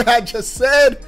what I just said?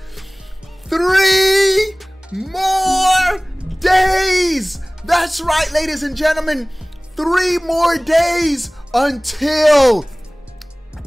Three more days. That's right, ladies and gentlemen. Three more days until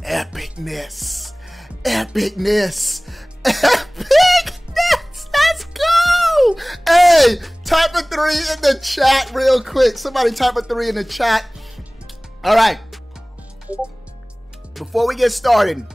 epicness. Epicness. Epicness. Let's go. Hey, type a three in the chat real quick. Somebody type a three in the chat. All right. Before we get started,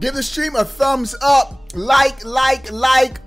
Give the stream a thumbs up. Like, like, like.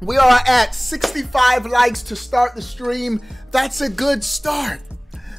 We are at 65 likes to start the stream. That's a good start.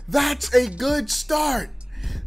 That's a good start.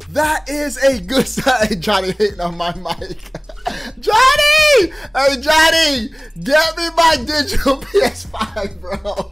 That is a good start. Johnny hitting on my mic. Johnny! Hey, Johnny! Get me my digital PS5, bro.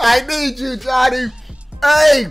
I need you, Johnny. Hey!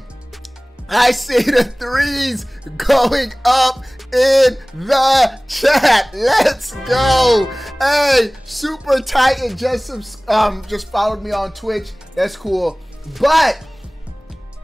I see the threes going up in the chat. Let's go. Hey, Super Titan just um just followed me on Twitch. That's cool. But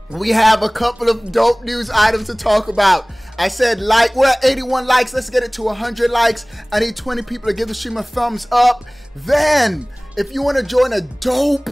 we have a couple of dope news items to talk about. I said like we're at 81 likes. Let's get it to 100 likes. I need 20 people to give the stream a thumbs up. Then, if you want to join a dope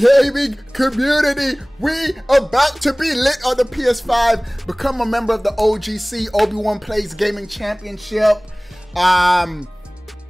gaming community. We about to be lit on the PS5. Become a member of the OGC Obi-Wan Plays Gaming Championship. Um,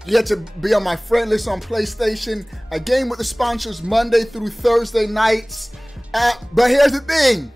you get to be on my friend list on PlayStation. A game with the sponsors Monday through Thursday nights. Uh, but here's the thing.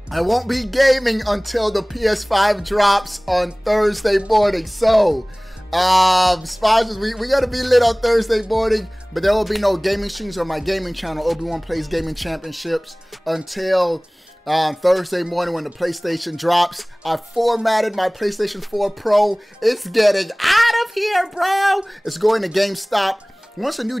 I won't be gaming until the PS5 drops on Thursday morning. So, um, sponsors, we, we gotta be lit on Thursday morning, but there will be no gaming streams on my gaming channel, Obi-Wan Plays Gaming Championships, until um, Thursday morning when the PlayStation drops. I formatted my PlayStation 4 Pro. It's getting out of here, bro. It's going to GameStop. Once a new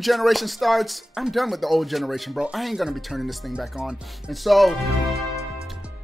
generation starts, I'm done with the old generation, bro. I ain't gonna be turning this thing back on. And so,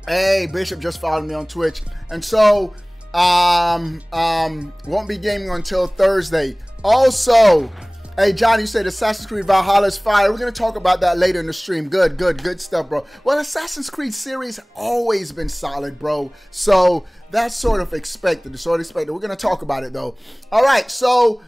hey, Bishop just followed me on Twitch. And so, um, um, won't be gaming until Thursday. Also, Hey, Johnny, you said Assassin's Creed Valhalla is fire. We're going to talk about that later in the stream. Good, good, good stuff, bro. Well, Assassin's Creed series always been solid, bro. So that's sort of expected. It's Sort of expected. We're going to talk about it, though. All right, so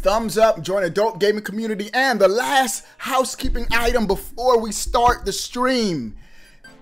thumbs up, join a dope gaming community. And the last housekeeping item before we start the stream.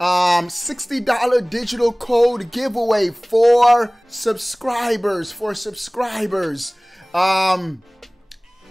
Um, $60 digital code giveaway for subscribers, for subscribers. Um,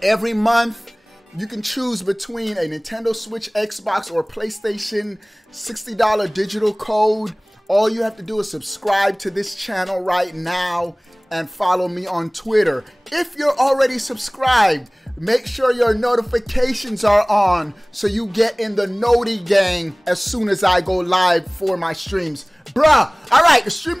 every month. You can choose between a Nintendo Switch, Xbox, or PlayStation $60 digital code. All you have to do is subscribe to this channel right now and follow me on Twitter. If you're already subscribed, make sure your notifications are on so you get in the Noti gang as soon as I go live for my streams. Bruh, all right, the stream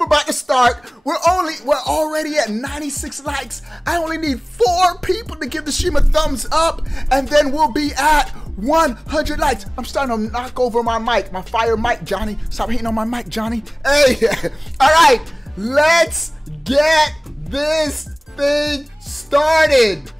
about to start. We're only, we're already at 96 likes. I only need four people to give the stream a thumbs up, and then we'll be at 100 likes. I'm starting to knock over my mic, my fire mic, Johnny. Stop hitting on my mic, Johnny. Hey, all right, let's get this thing started.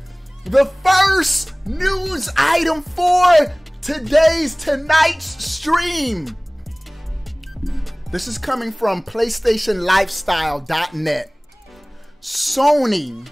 The first news item for today's, tonight's stream this is coming from PlayStationLifestyle.net. Sony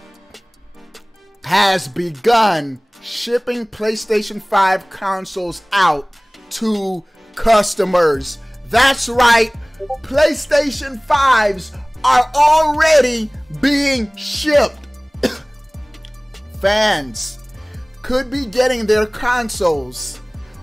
has begun shipping PlayStation 5 consoles out to customers. That's right, PlayStation 5s are already being shipped. Fans could be getting their consoles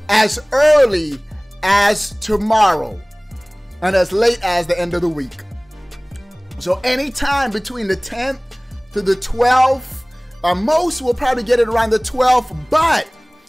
as early as tomorrow and as late as the end of the week. So anytime between the 10th to the 12th, uh, most will probably get it around the 12th, but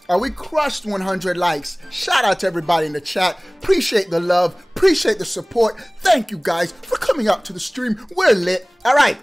uh, we crushed 100 likes. Shout out to everybody in the chat. Appreciate the love. Appreciate the support. Thank you guys for coming up to the stream. We're lit. All right.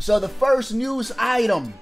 So the first news item.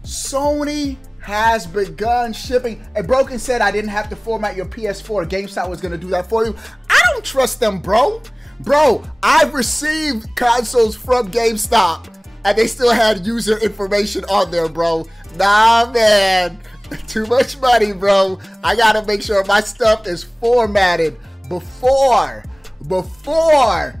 Sony has begun shipping. A broken said I didn't have to format your PS4. GameStop was going to do that for you. I don't trust them, bro. Bro, I've received consoles from GameStop and they still had user information on there, bro. Nah, man. Too much money, bro. I got to make sure my stuff is formatted before, before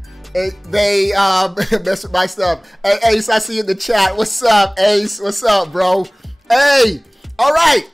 it, they um, mess with my stuff. Hey, Ace, I see you in the chat. What's up, Ace? What's up, bro? Hey, all right.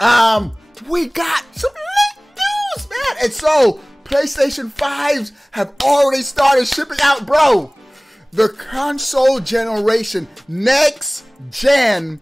Um, we got some news, man. And so, PlayStation 5s have already started shipping out, bro. The console generation, next gen,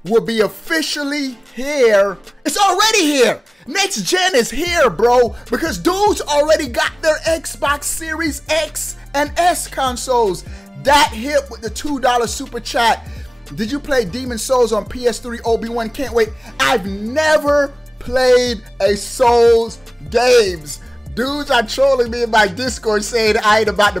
will be officially here. It's already here. Next gen is here, bro, because dudes already got their Xbox Series X and S consoles. That hit with the $2 super chat. Did you play Demon's Souls on PS3 Obi-Wan? Can't wait. I've never played a Souls games. Dudes are trolling me in my Discord saying I ain't about to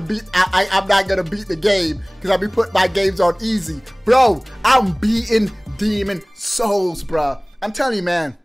beat, I, I, am not gonna beat the game because I be putting my games on easy. Bro, I'm beating Demon's Souls, bro. I'm telling you, man.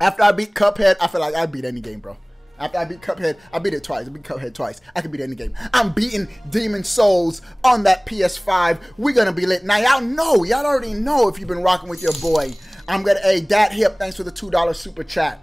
After I beat Cuphead, I feel like I beat any game, bro. After I beat Cuphead, I beat it twice. I beat Cuphead twice. I can beat any game. I'm beating Demon's Souls on that PS5. We're gonna be lit. Now y'all know, y'all already know if you've been rocking with your boy. I'm gonna hey that hip. Thanks for the two dollar super chat.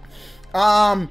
Um,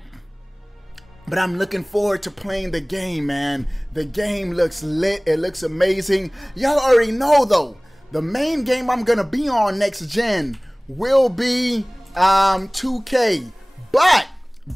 but I'm looking forward to playing the game, man. The game looks lit. It looks amazing. Y'all already know though. The main game I'm gonna be on next gen will be um, 2K. But,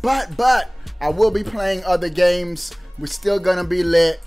but, but, I will be playing other games. We're still gonna be lit.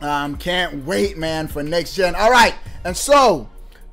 Um, can't wait, man, for next gen. All right, and so,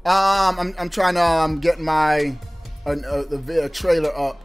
um, I'm, I'm trying to um, get my uh, uh, the trailer up.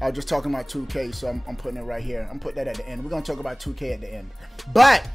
I was just talking about 2K, so I'm, I'm putting it right here. I'm putting that at the end. We're gonna talk about 2K at the end, but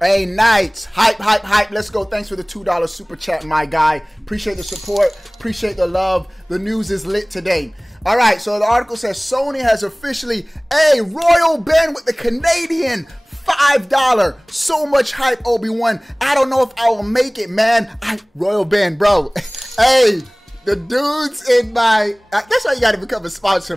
Hey, Knights. Hype, hype, hype. Let's go. Thanks for the $2 super chat, my guy. Appreciate the support. Appreciate the love. The news is lit today. All right, so the article says Sony has officially a Royal Ben with the Canadian $5. So much hype, Obi-Wan. I don't know if I will make it, man. I, Royal Ben, bro. hey, the dudes in my... Uh, that's why you got to become a sponsor,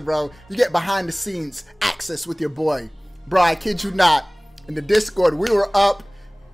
bro. You get behind the scenes access with your boy. Bro, I kid you not. In the Discord, we were up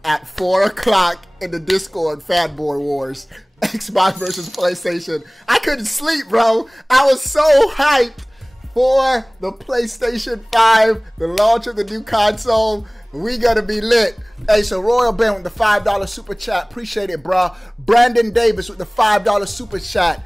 at 4 o'clock in the Discord Fanboy Wars. Xbox versus PlayStation. I couldn't sleep, bro. I was so hyped for the PlayStation 5, the launch of the new console. We gotta be lit. Hey, so Royal Ben with the $5 super chat. Appreciate it, bro. Brandon Davis with the $5 super chat.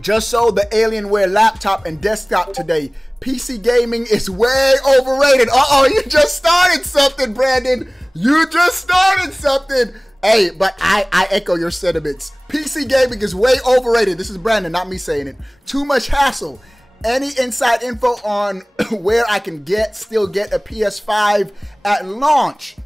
Just sold the Alienware laptop and desktop today. PC gaming is way overrated. Uh oh, you just started something, Brandon. You just started something. Hey, but I, I echo your sentiments. PC gaming is way overrated. This is Brandon, not me saying it. Too much hassle. Any inside info on where I can get, still get a PS5 at launch?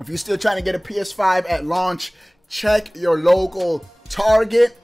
If you're still trying to get a PS5 at launch, check your local Target.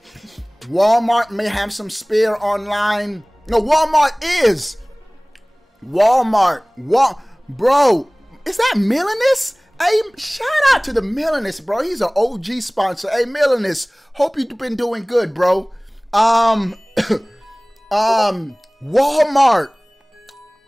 Walmart may have some spare online. No, Walmart is. Walmart. Wal Bro, is that Milanus? Hey, shout out to the Milanus, bro. He's an OG sponsor. Hey, Milanus, hope you've been doing good, bro. Um, um, Walmart.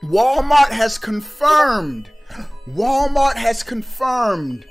Walmart has confirmed. Walmart has confirmed.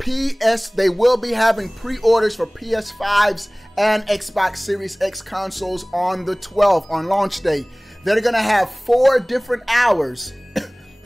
PS, they will be having pre-orders for PS5s and Xbox Series X consoles on the 12th on launch day. They're gonna have four different hours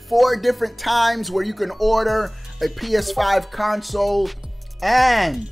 four different times where you can order a PS5 console and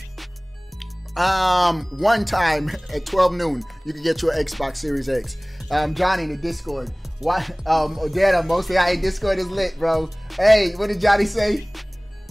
um, one time at 12 noon you can get your Xbox Series X. Um, Johnny in the Discord. Why? Um, Odetta, mostly I Discord is lit, bro. Hey, what did Johnny say?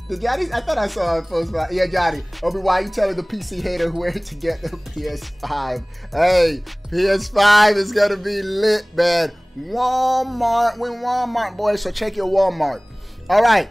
Did Johnny? I thought I saw a post about yeah, Johnny. Obi, why you telling the PC hater where to get the PS5? Hey, PS5 is gonna be lit, man. Walmart, we Walmart, boys. So check your Walmart. All right.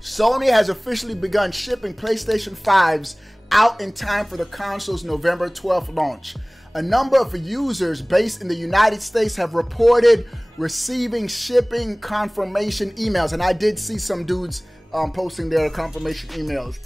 Sony has officially begun shipping PlayStation 5s out in time for the console's November 12th launch. A number of users based in the United States have reported receiving shipping confirmation emails, and I did see some dudes um, posting their confirmation emails.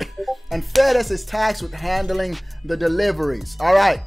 and FedEx is tasked with handling the deliveries. All right.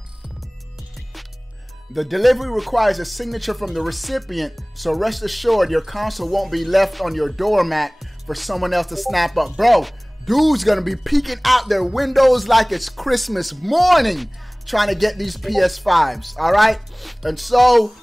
The delivery requires a signature from the recipient, so rest assured your console won't be left on your doormat for someone else to snap up. Bro, dude's gonna be peeking out their windows like it's Christmas morning trying to get these PS5s, all right? And so,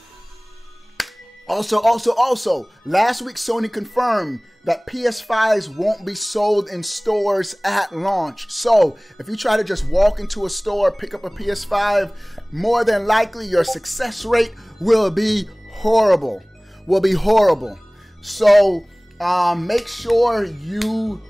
also, also, also, last week Sony confirmed that PS5s won't be sold in stores at launch. So if you try to just walk into a store, pick up a PS5, more than likely your success rate will be horrible. Will be horrible. So um, make sure you.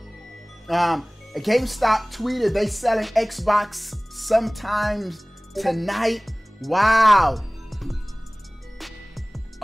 Um, GameStop tweeted they selling Xbox sometimes tonight. Wow.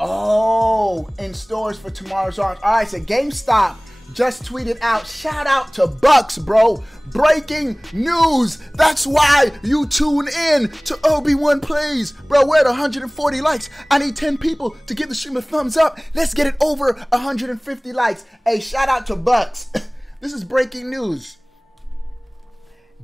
Oh, in stores for tomorrow's launch. All right, so GameStop just tweeted out, shout out to Bucks, bro. Breaking news. That's why you tune in to Obi-Wan Plays. Bro, we're at 140 likes. I need 10 people to give the stream a thumbs up. Let's get it over 150 likes. Hey, shout out to Bucks. this is breaking news.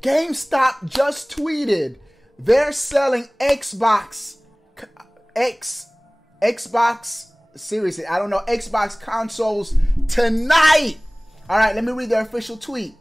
GameStop just tweeted they're selling Xbox X Xbox, seriously, I don't know, Xbox consoles tonight. All right, let me read their official tweet.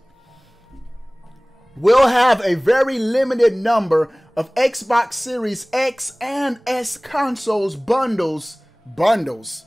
We'll have a very limited number of Xbox Series X and S consoles bundles, bundles.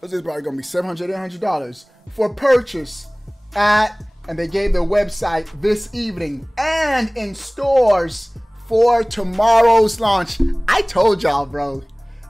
This is probably gonna be $700, $800 for purchase at, and they gave their website this evening and in stores for tomorrow's launch. I told y'all, bro.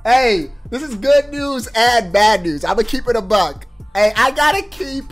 Hey, this is good news and bad news. I'm gonna keep it a buck. Hey, I gotta keep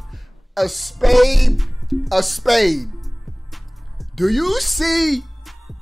a spade a spade. Do you see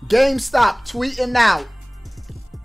GameStop tweeting out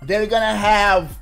they're gonna have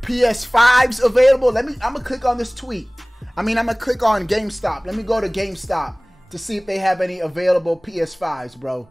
PS5s available? Let me I'm gonna click on this tweet. I mean, I'm gonna click on GameStop. Let me go to GameStop to see if they have any available PS5s, bro.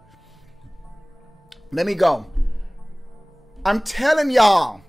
Let me go. I'm telling y'all,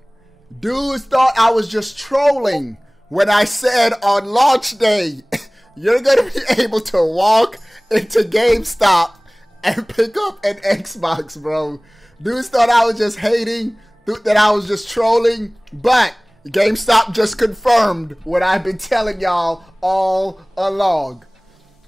dudes thought I was just trolling when I said on launch day, you're gonna be able to walk into GameStop and pick up an Xbox, bro. Dudes thought I was just hating, that I was just trolling, but GameStop just confirmed what I've been telling y'all all along.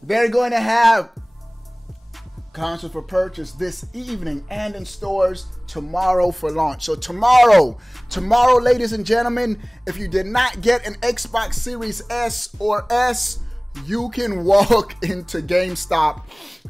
They're going to have console for purchase this evening and in stores tomorrow for launch. So tomorrow, tomorrow, ladies and gentlemen, if you did not get an Xbox Series S or S, you can walk into GameStop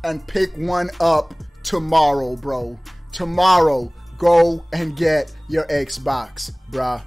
and pick one up tomorrow, bro. Tomorrow, go and get your Xbox, bruh.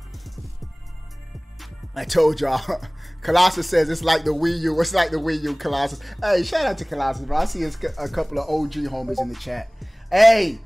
I told y'all. Colossus says it's like the Wii U. It's like the Wii U, Colossus. Hey, shout out to Colossus, bro. I see a couple of OG homies in the chat. Hey,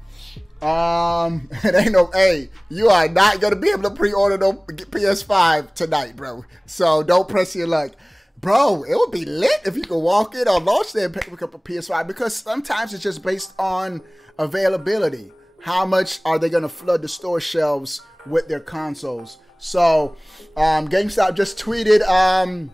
um, it ain't no. Hey, you are not gonna be able to pre-order no PS5 tonight, bro. So don't press your luck. Bro, it would be lit if you could walk in on launch a PS5 because sometimes it's just based on availability. How much are they going to flood the store shelves with their consoles? So, um, GameStop just tweeted, um,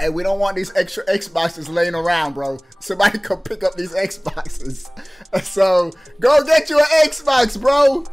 hey, we don't want these extra Xboxes laying around, bro. Somebody come pick up these Xboxes. so, go get you an Xbox, bro.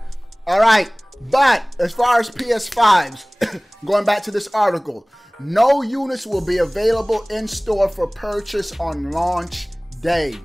All right. But as far as PS5s, going back to this article, no units will be available in store for purchase on launch day.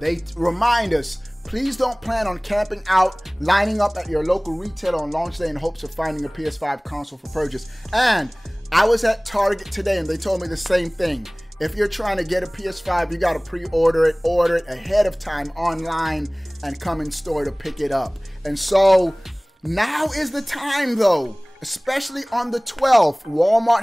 They remind us Please don't plan on camping out, lining up at your local retailer on launch day in hopes of finding a PS5 console for purchase. And I was at Target today and they told me the same thing. If you're trying to get a PS5, you got to pre order it, order it ahead of time online, and come in store to pick it up. And so now is the time though especially on the 12th. Walmart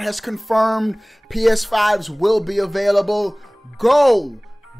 has confirmed PS5s will be available. Go,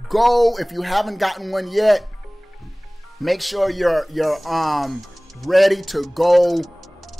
go if you haven't gotten one yet. Make sure you're you're um ready to go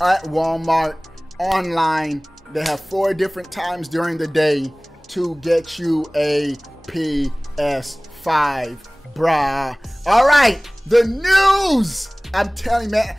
at Walmart online. They have four different times during the day to get you a PS5, brah. All right, the news. I'm telling you, man.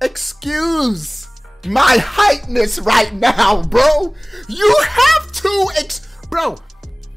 Excuse my hypeness right now, bro. You have to, ex- bro.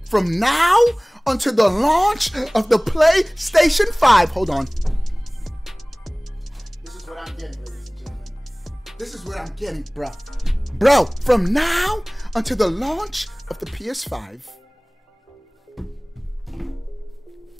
From now until the launch of the PlayStation 5. Hold on. This is what I'm getting, ladies and gentlemen. This is what I'm getting, bro. Bro, from now until the launch of the PS5.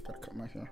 Gotta cut my hair.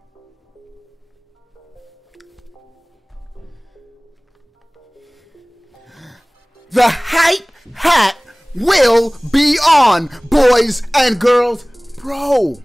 The hype hat will be on, boys and girls. Bro,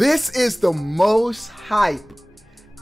this is the most hype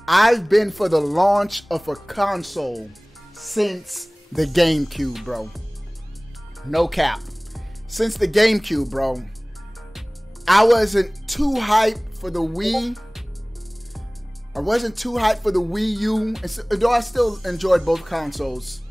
I've been for the launch of a console since the GameCube, bro. No cap. Since the GameCube, bro. I wasn't too hyped for the Wii. I wasn't too hyped for the Wii U, though I still enjoyed both consoles.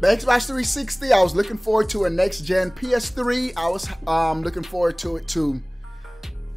But Xbox 360, I was looking forward to a next gen. PS3, I was um, looking forward to it too.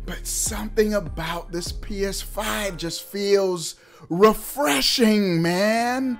But something about this PS5 just feels refreshing, man.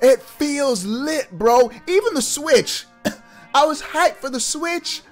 It feels lit, bro. Even the Switch. I was hyped for the Switch,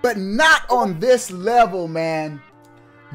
but not on this level, man.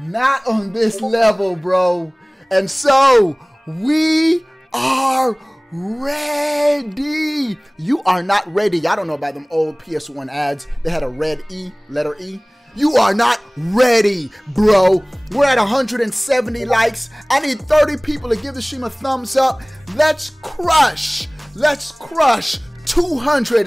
Not on this level, bro. And so we are ready. You are not ready. I don't know about them old PS1 ads. They had a red E, letter E. You are not ready, bro. We're at 170 likes. I need 30 people to give the stream a thumbs up. Let's crush, let's crush 200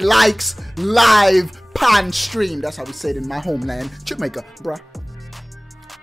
likes live pan stream. That's how we say it in my homeland, Jamaica, bruh.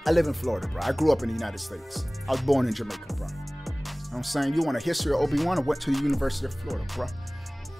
I live in Florida, bro. I grew up in the United States. I was born in Jamaica, bro. You know what I'm saying? You want a history of Obi-Wan? I went to the University of Florida, bro.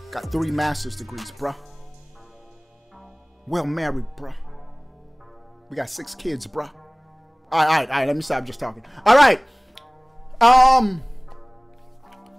Got three master's degrees, bro. Well married, bro. We got six kids, bro. All right, all right, all right. Let me stop just talking. All right. Um.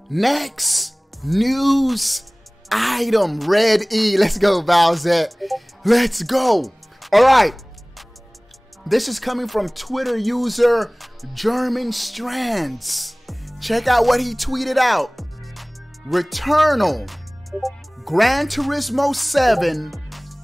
Next news item. Red E. Let's go, Bowser. Let's go. All right. This is coming from Twitter user German Strands. Check out what he tweeted out. Returnal, Gran Turismo 7,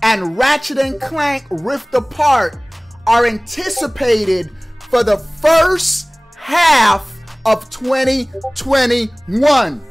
and Ratchet and Clank Rift Apart are anticipated for the first half of 2021.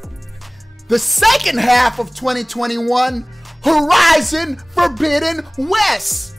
The second half of 2021, Horizon Forbidden West.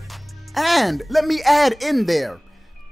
And let me add in there,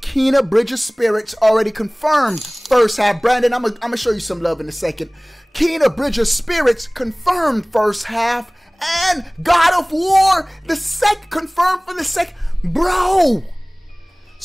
Kena Bridge of Spirits already confirmed first half. Brandon, I'm gonna show you some love in a second. Kena Bridge of Spirits confirmed first half. And God of War, the second confirmed for the second. Bro,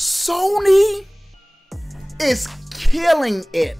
Sony is killing it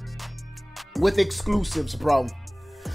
with exclusives, bro.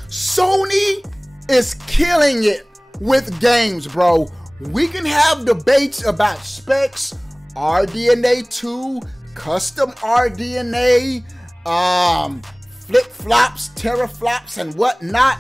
Sony is killing it with games, bro. We can have debates about specs, RDNA 2, custom RDNA, um, flip flops, teraflops, and whatnot.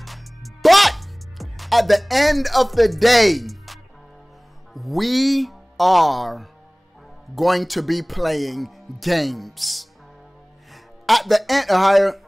But at the end of the day, we are going to be playing games. At the end, higher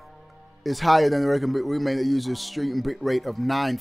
is higher than the recommended remain the user's stream bit rate of 9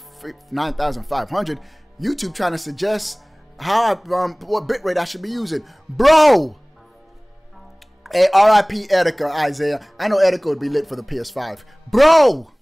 9500 youtube trying to suggest how um, what bit rate i should be using. Bro! Hey rip Etika isaiah. I know Etika would be lit for the ps5 bro!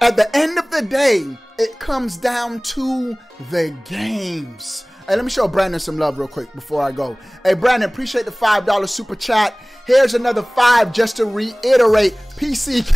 At the end of the day it comes down to the games Hey, let me show Brandon some love real quick before I go. Hey, Brandon, appreciate the $5 super chat. Here's another five just to reiterate. PC.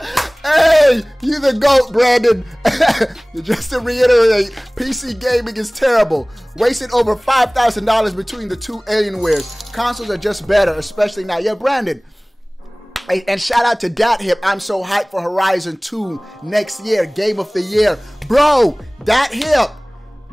hey, you the GOAT, Brandon. just to reiterate, PC gaming is terrible. Wasted over $5,000 between the two Alienwares. Consoles are just better, especially now. Yeah, Brandon. And shout out to Dat Hip. I'm so hyped for Horizon 2 next year, Game of the Year. Bro, Dat Hip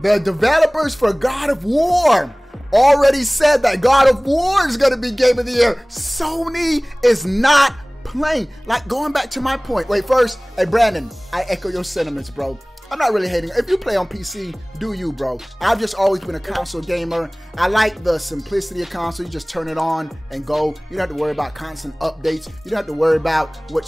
the developers for God of War already said that God of War is going to be game of the year. Sony is not playing. Like going back to my point. Wait, first, hey Brandon, I echo your sentiments, bro. I'm not really hating. If you play on PC, do you, bro. I've just always been a console gamer. I like the simplicity of console. You just turn it on and go. You don't have to worry about constant updates. You don't have to worry about what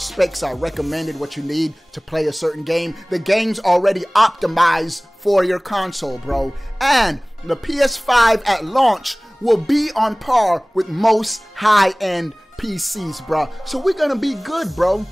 specs are recommended, what you need to play a certain game. The game's already optimized for your console, bro. And the PS5 at launch will be on par with most high-end PCs, bro. So we're gonna be good, bro.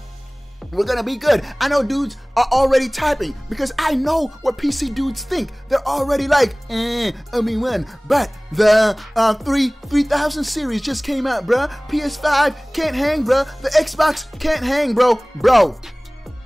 We're gonna be good. I know dudes are already typing because I know what PC dudes think. They're already like, eh, I mean when, but the uh, three 3000 series just came out, bruh. PS5 can't hang, bruh. The Xbox can't hang, bro. Bro,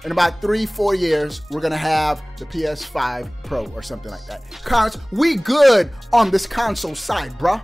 in about three, four years, we're gonna have the PS5 Pro or something like that. Cons, we good on this console side, bruh.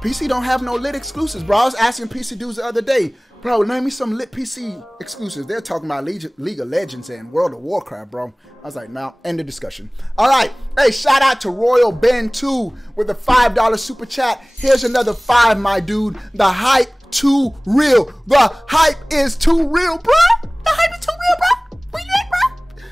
PC don't have no lit exclusives, bro. I was asking PC dudes the other day, Bro, name me some lit PC exclusives. They're talking about League, of Legends and World of Warcraft, bro. I was like, now, end the discussion. All right. Hey, shout out to Royal Ben 2 with a $5 super chat. Here's another five, my dude. The hype too real. The hype is too real, bro. The hype is too real, bro. Where you at,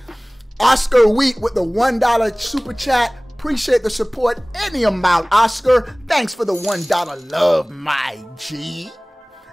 bro? Oscar Wheat with the $1 super chat. Appreciate the support. Any amount, Oscar. Thanks for the $1 love, my G.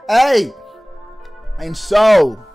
Hey, and so,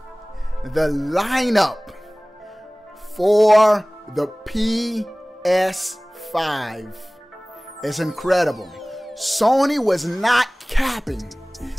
the lineup for the PS5 is incredible. Sony was not capping.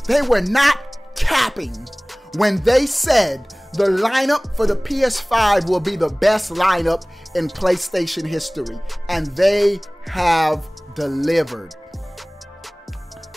They were not capping when they said the lineup for the PS5 will be the best lineup in PlayStation history. And they have delivered.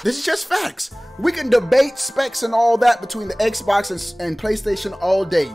This is just facts. We can debate specs and all that between the Xbox and, and PlayStation all day.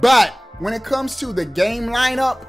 But when it comes to the game lineup,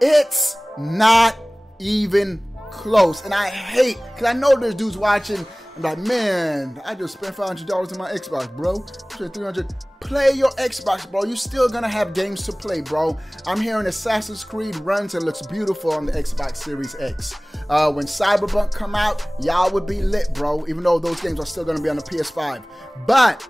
it's not even close. And I hate, because I know there's dudes watching, I'm like, man, I just spent $500 on my Xbox, bro. 300 Play your Xbox, bro. You're still gonna have games to play, bro. I'm hearing Assassin's Creed runs and looks beautiful on the Xbox Series X. Uh, when Cyberpunk come out, y'all would be lit, bro. Even though those games are still gonna be on the PS5. But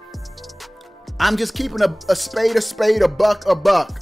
I'm just keeping a, a spade a spade, a buck a buck.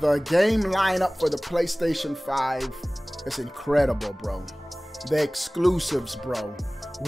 The game lineup for the PlayStation 5 is incredible, bro. The exclusives, bro.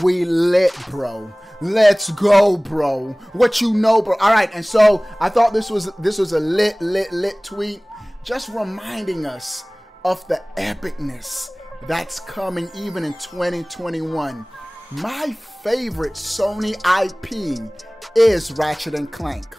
We lit, bro. Let's go, bro. What you know, bro. All right, and so I thought this was this was a lit, lit, lit tweet, just reminding us of the epicness that's coming even in 2021. My favorite Sony IP is Ratchet and Clank.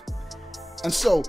And so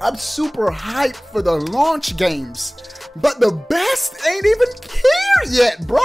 I'm super hyped for the launch games. But the best ain't even here yet, bro.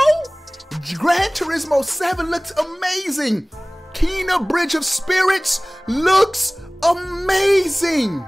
Gran Turismo 7 looks amazing. Kena Bridge of Spirits looks amazing.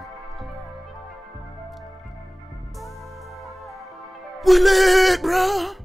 We lit, bro.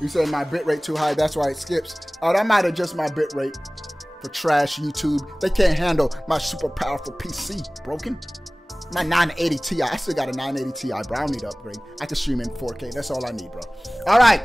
You say my bitrate too high, that's why it skips. Oh, that might adjust my bitrate for trash YouTube. They can't handle my super powerful PC. Broken? My 980 Ti. I still got a 980 Ti, bro. I don't need to upgrade. I can stream in 4K. That's all I need, bro. All right.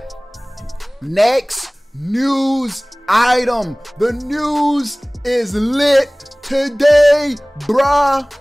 Next news item. The news is lit today, bruh.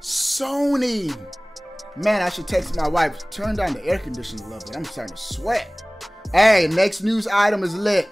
Sony. Man, I should text my wife. Turn down the air conditioning a little bit. I'm starting to sweat. Hey, next news item is lit.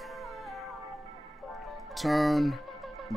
Turn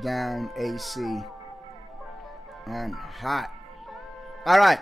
down AC. I'm hot. All right.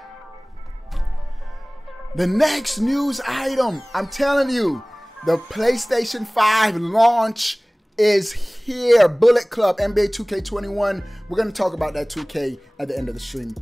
The next news item, I'm telling you, the PlayStation 5 launch is here. Bullet Club, NBA 2K21. We're going to talk about that 2K at the end of the stream.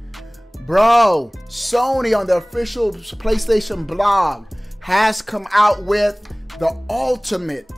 Bro, Sony on the official PlayStation blog has come out with the ultimate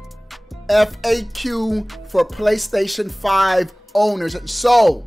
FAQ for PlayStation 5 owners. So,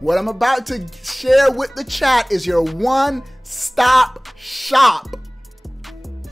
what I'm about to share with the chat is your one stop shop.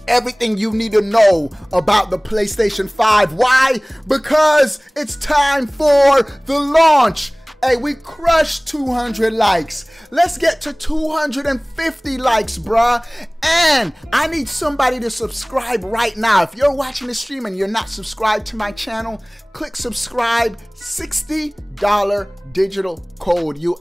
Everything you need to know about the PlayStation 5. Why? Because it's time for the launch Hey, we crushed 200 likes. Let's get to 250 likes, bruh. And I need somebody to subscribe right now. If you're watching the stream and you're not subscribed to my channel, click subscribe. $60 digital code. You'll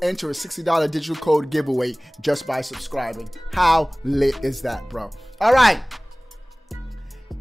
enter a $60 digital code giveaway just by subscribing. How lit is that, bro? All right.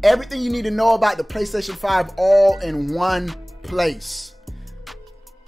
Everything you need to know about the PlayStation 5 all in one place.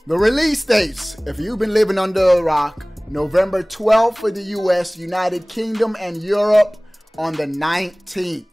The release dates, if you've been living under a rock, November 12th for the US, United Kingdom, and Europe on the 19th.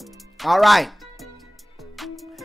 All right.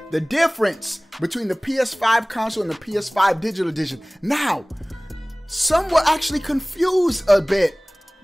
The difference between the PS5 console and the PS5 digital edition. Now, some were actually confused a bit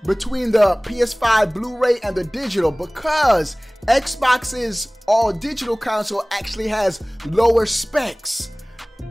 between the PS5 Blu-ray and the digital because Xbox's all digital console actually has lower specs.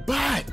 But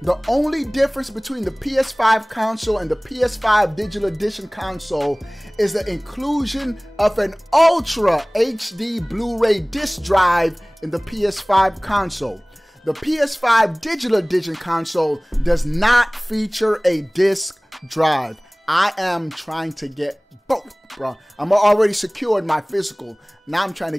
the only difference between the PS5 console and the PS5 Digital Edition console is the inclusion of an Ultra HD Blu-ray disc drive in the PS5 console. The PS5 Digital Edition console does not feature a disc drive. I am trying to get both, bro. I'm already secured my physical. Now I'm trying to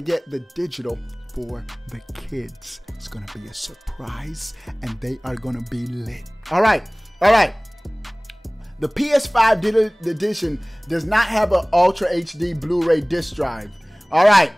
get the digital for the kids. It's gonna be a surprise and they are gonna be lit. All right, all right. The PS5 Digital Edition does not have an Ultra HD Blu-ray disc drive. All right,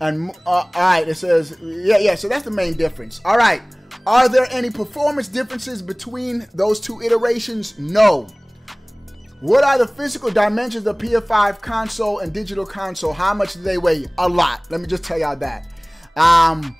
and uh, all right, it says yeah, yeah. So that's the main difference. All right, are there any performance differences between those two iterations? No. What are the physical dimensions of PS5 console and digital console? How much do they weigh? A lot. Let me just tell y'all that. Um,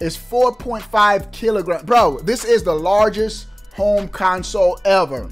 it's 4.5 kilograms. Bro, this is the largest home console ever.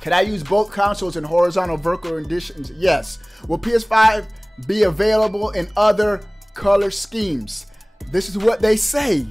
Can I use both consoles in horizontal vertical editions? Yes. Will PS5 be available in other color schemes? This is what they say.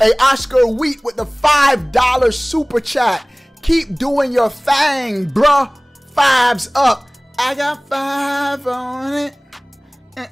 Hey, Oscar Wheat with the $5 super chat. Keep doing your thing, bruh. Fives up. I got five on it. Hey,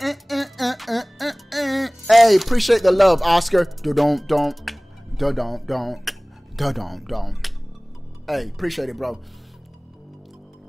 appreciate the love, Oscar. Do don't don't do don't don't do don't don't. Hey, appreciate it, bro.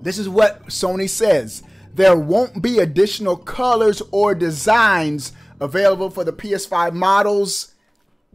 This is what Sony says. There won't be additional colors or designs available for the PS5 models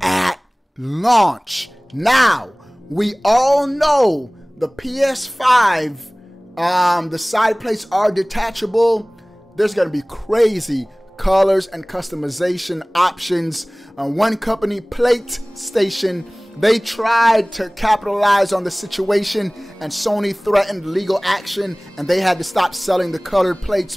at launch. Now, we all know the PS5, um, the side plates are detachable. There's going to be crazy colors and customization options. Uh, one company, Plate Station, they tried to capitalize on the situation and Sony threatened legal action and they had to stop selling the colored plates.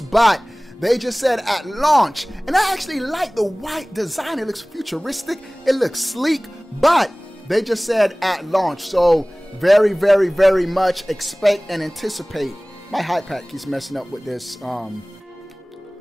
But they just said at launch, and I actually like the white design. It looks futuristic, it looks sleek, but they just said at launch. So very, very, very much expect and anticipate. My high pack keeps messing up with this, um,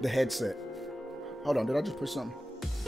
the headset. Hold on, did I just push something?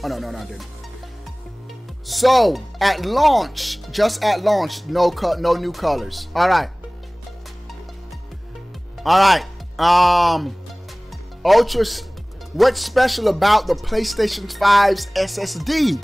Oh no, no, no, I didn't. So at launch, just at launch, no cut, no new colors. All right. All right. Um, Ultra. What's special about the PlayStation 5's SSD?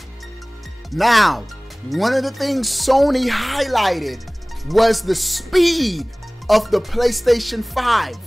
Now, one of the things Sony highlighted was the speed of the PlayStation 5.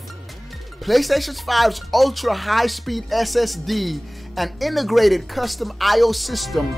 PlayStation 5's ultra high speed SSD and integrated custom I/O system.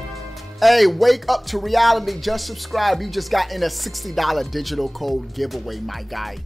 Hey, wake up to reality. Just subscribe. You just got in a $60 digital code giveaway, my guy.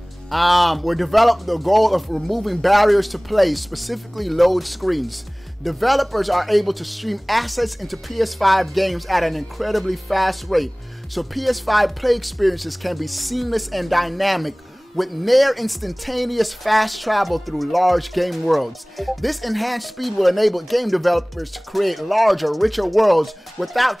Um, we're developing the goal of removing barriers to play, specifically load screens. Developers are able to stream assets into PS5 games at an incredibly fast rate, so PS5 play experiences can be seamless and dynamic with near instantaneous fast travel through large game worlds. This enhanced speed will enable game developers to create larger, richer worlds without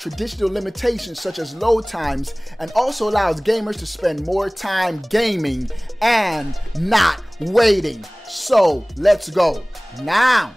traditional limitations such as load times, and also allows gamers to spend more time gaming and not waiting. So let's go. Now,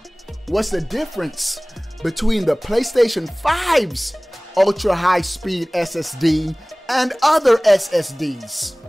what's the difference between the PlayStation 5's ultra high speed SSD and other SSDs?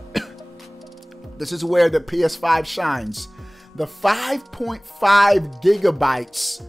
This is where the PS5 shines. The 5.5 gigabytes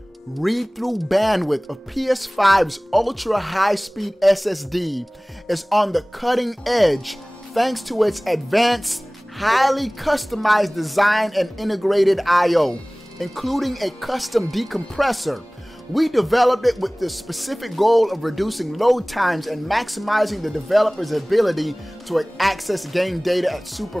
read through bandwidth of PS5's ultra high speed SSD is on the cutting edge thanks to its advanced, highly customized design and integrated I/O, including a custom decompressor we developed it with the specific goal of reducing load times and maximizing the developer's ability to access game data at super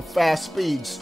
fast speeds.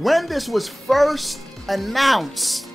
When this was first announced,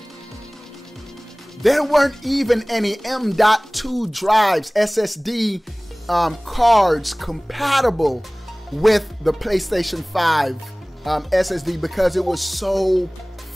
there weren't even any M.2 drives, SSD um, cards compatible with the PlayStation 5 um, SSD because it was so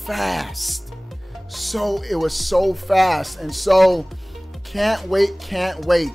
fast so it was so fast and so can't wait can't wait.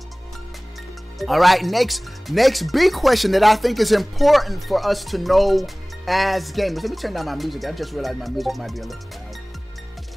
All right next next big question that i think is important for us to know as gamers. Let me turn down my music. I just realized my music might be a little loud.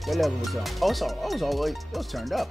What level was that oh so oh, was all it was turned up.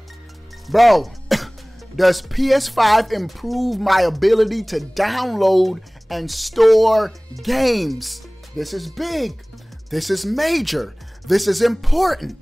Bro does ps5 improve my ability to download and store games? This is big. This is major. This is important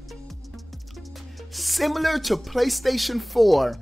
Similar to PlayStation 4,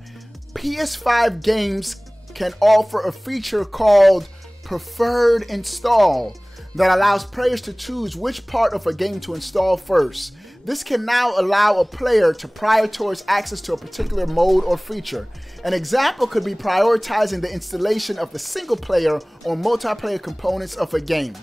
PS5 games can offer a feature called Preferred Install that allows players to choose which part of a game to install first. This can now allow a player to prioritize access to a particular mode or feature. An example could be prioritizing the installation of the single player or multiplayer components of a game.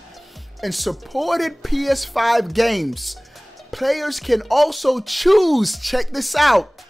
In supported PS5 games, Players can also choose, check this out,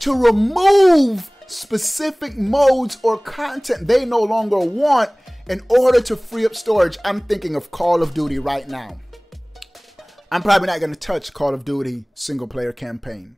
to remove specific modes or content they no longer want in order to free up storage. I'm thinking of Call of Duty right now. I'm probably not going to touch Call of Duty single player campaign.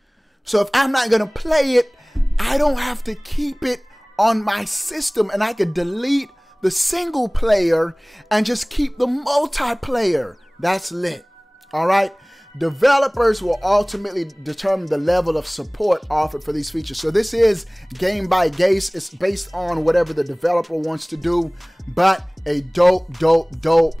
So if I'm not going to play it, I don't have to keep it on my system and I could delete the single player and just keep the multiplayer. That's lit. All right. Developers will ultimately determine the level of support offered for these features. So this is game by case. It's based on whatever the developer wants to do, but a dope, dope, dope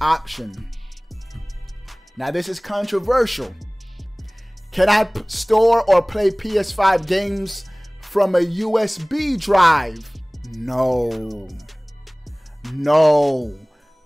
option. Now, this is controversial. Can I store or play PS5 games from a USB drive? No. No.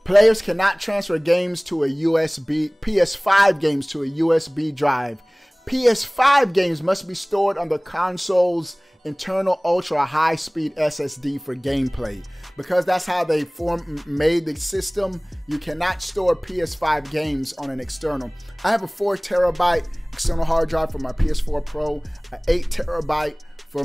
Players cannot transfer games to a USB PS5 games to a USB drive. PS5 games must be stored on the console's internal ultra high speed SSD for gameplay. Because that's how they form made the system, you cannot store PS5 games on an external. I have a 4 terabyte external hard drive for my PS4 Pro, an 8 terabyte for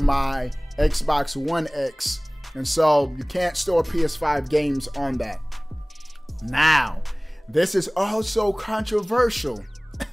my Xbox One X. And so you can't store PS5 games on that. Now, this is also controversial.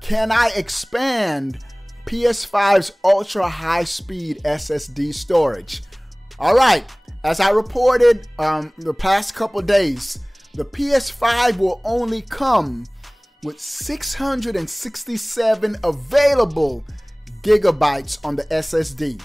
Can I expand PS5's ultra high speed SSD storage? All right, as I reported um, the past couple days, the PS5 will only come with 667 available gigabytes on the SSD.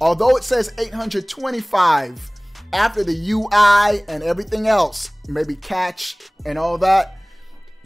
Although it says 825 after the UI and everything else, maybe catch and all that,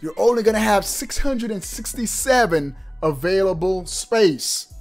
you're only going to have 667 available space.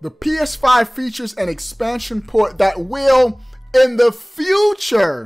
The PS5 features an expansion port that will, in the future,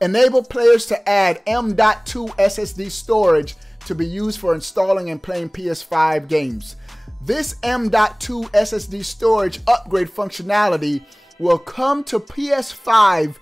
enable players to add M.2 SSD storage to be used for installing and playing PS5 games. This M.2 SSD storage upgrade functionality will come to PS5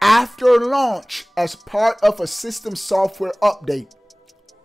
after launch as part of a system software update.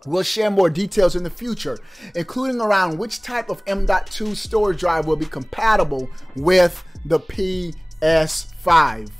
We'll share more details in the future, including around which type of M.2 storage drive will be compatible with the PS5.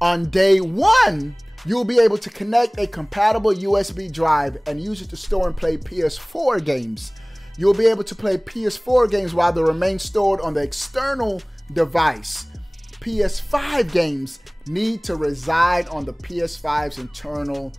On day one, you'll be able to connect a compatible USB drive and use it to store and play PS4 games. You'll be able to play PS4 games while they remain stored on the external device. PS5 games need to reside on the PS5's internal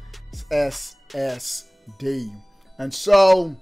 SSD. And so,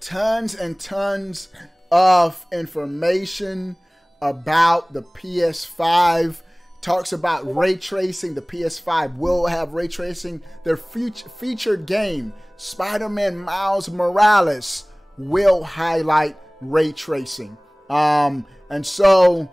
tons and tons of information about the PS5 talks about ray tracing. The PS5 will have ray tracing. Their future featured game, Spider-Man Miles Morales, will highlight ray tracing. Um, and so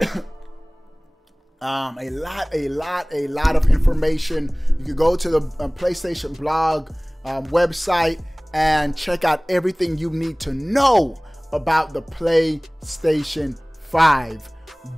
um, a lot, a lot, a lot of information. You can go to the um, PlayStation blog um, website and check out everything you need to know about the PlayStation 5.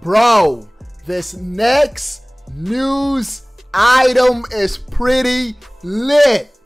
Bro, this next news item is pretty lit.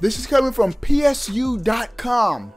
This is coming from PSU.com.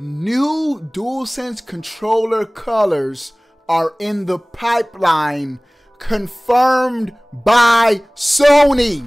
New DualSense controller colors are in the pipeline, confirmed by Sony.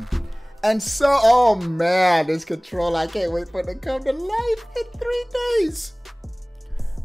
And so, oh man, this controller, I can't wait for it to come to life in three days.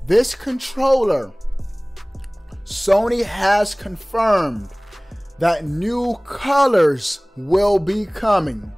This controller, Sony has confirmed that new colors will be coming.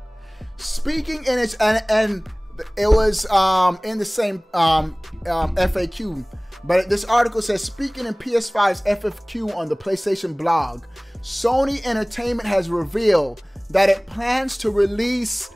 Speaking in its, and, and it was um, in the same um, um, FAQ. But this article says, speaking in PS5's FAQ on the PlayStation blog, Sony Entertainment has revealed that it plans to release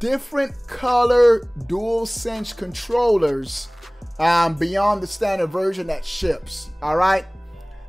different color DualSense controllers um, beyond the standard version that ships. All right.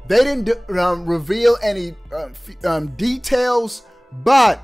They didn't um, reveal any uh, um, details, but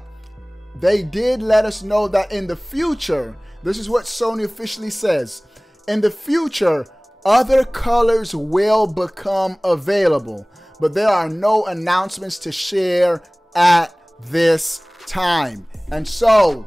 they did let us know that in the future, this is what Sony officially says. In the future, other colors will become available, but there are no announcements to share at this time. And so,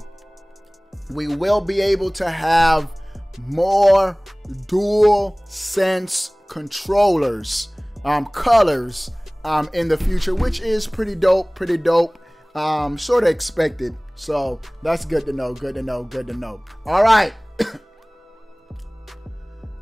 we will be able to have more dual sense controllers, um, colors um, in the future, which is pretty dope, pretty dope. Um, sort of expected. So that's good to know. Good to know. Good to know. All right.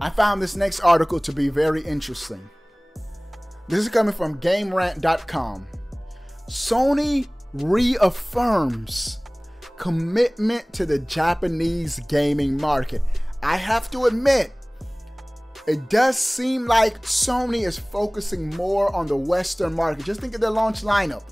I found this next article to be very interesting. This is coming from GameRant.com. Sony reaffirms commitment to the Japanese gaming market. I have to admit, it does seem like Sony is focusing more on the Western market. Just think of their launch lineup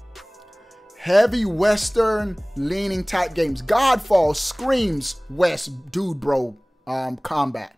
heavy Western leaning type games. Godfall screams West dude bro um, combat.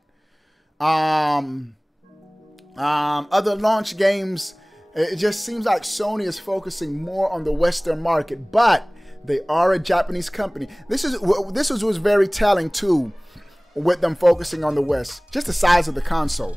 Um, um, other launch games, it just seems like Sony is focusing more on the Western market, but they are a Japanese company. This is this was, was very telling too, with them focusing on the West. Just the size of the console.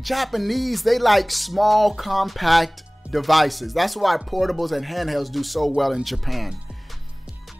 Japanese, they like small, compact devices. That's why portables and handhelds do so well in Japan.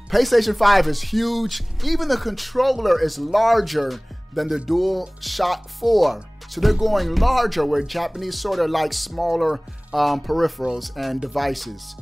PlayStation 5 is huge. Even the controller is larger than the Dual Shock 4. So they're going larger, where Japanese sort of like smaller um, peripherals and devices.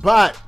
But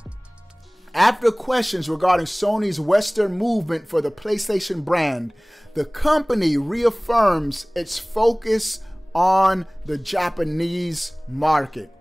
after questions regarding Sony's Western movement for the PlayStation brand, the company reaffirms its focus on the Japanese market.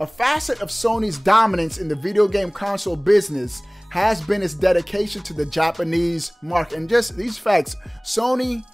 A facet of Sony's dominance in the video game console business has been its dedication to the Japanese market. And just these facts, Sony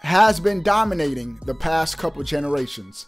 has been dominating the past couple generations.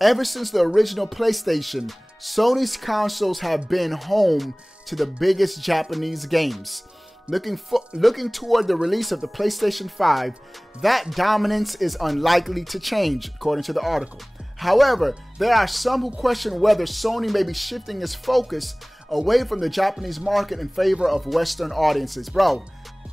Ever since the original PlayStation, Sony's consoles have been home to the biggest Japanese games. Looking for, looking toward the release of the PlayStation 5, that dominance is unlikely to change, according to the article. However, there are some who question whether Sony may be shifting its focus away from the Japanese market in favor of Western audiences. Bro,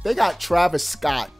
they got Travis Scott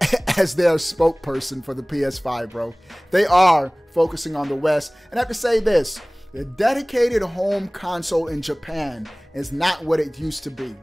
as their spokesperson for the PS5, bro. They are focusing on the West. And I have to say this the dedicated home console in Japan is not what it used to be.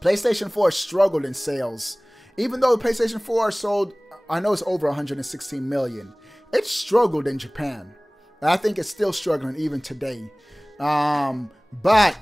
PlayStation 4 struggled in sales. Even though the PlayStation 4 sold, I know it's over 116 million it struggled in Japan. I think it's still struggling even today. Um, but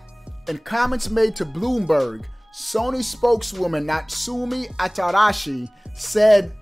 in comments made to Bloomberg, Sony spokeswoman Natsumi Atarashi said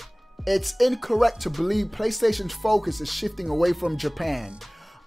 it's incorrect to believe PlayStation's focus is shifting away from Japan.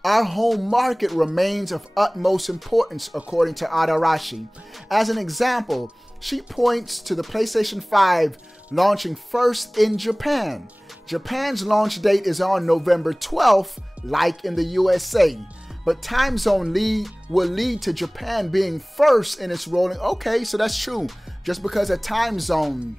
Our home market remains of utmost importance, according to Atarashi. As an example, she points to the PlayStation 5 launching first in Japan. Japan's launch date is on November 12th, like in the USA. But time zone lead will lead to Japan being first in its rolling. Okay, so that's true. Just because a time zone,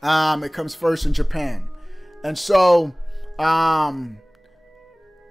um, it comes first in Japan. And so, um,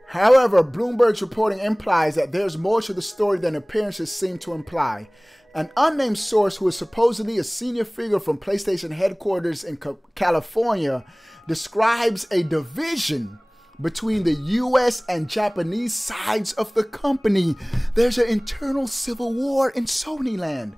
however, Bloomberg's reporting implies that there's more to the story than appearances seem to imply. An unnamed source who is supposedly a senior figure from PlayStation headquarters in California describes a division between the US and Japanese sides of the company. There's an internal civil war in Sony land.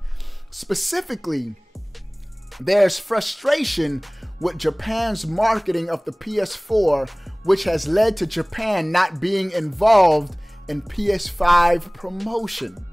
Specifically, there's frustration with Japan's marketing of the PS4, which has led to Japan not being involved in PS5 promotion.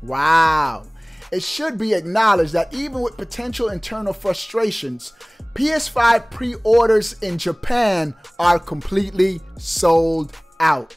Wow. It should be acknowledged that even with potential internal frustrations, PS5 pre orders in Japan are completely sold out.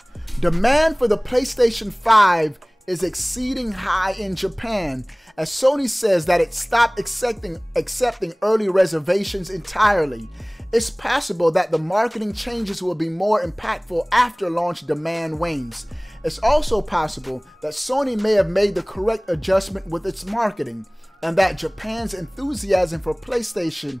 Demand for the PlayStation 5 is exceeding high in Japan as Sony says that it stopped accepting, accepting early reservations entirely. It's possible that the marketing changes will be more impactful after launch demand wanes. It's also possible that Sony may have made the correct adjustment with its marketing, and that Japan's enthusiasm for PlayStation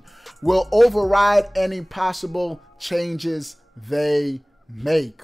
will override any possible changes they make.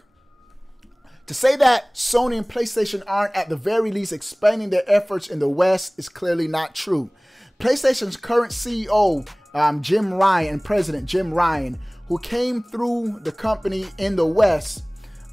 To say that Sony and PlayStation aren't at the very least expanding their efforts in the West is clearly not true. PlayStation's current CEO, um, Jim Ryan, and President Jim Ryan, who came through the company in the West,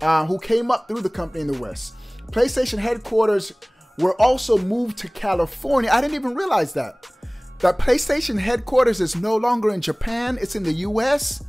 uh, who came up through the company in the West. PlayStation headquarters were also moved to California. I didn't even realize that. That PlayStation headquarters is no longer in Japan, it's in the US.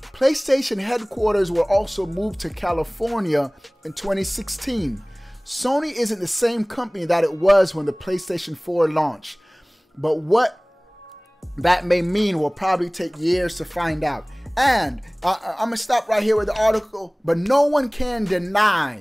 PlayStation headquarters were also moved to California in 2016. Sony isn't the same company that it was when the PlayStation 4 launched. But what that may mean will probably take years to find out. And I'm gonna stop right here with the article, but no one can deny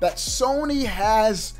that Sony has,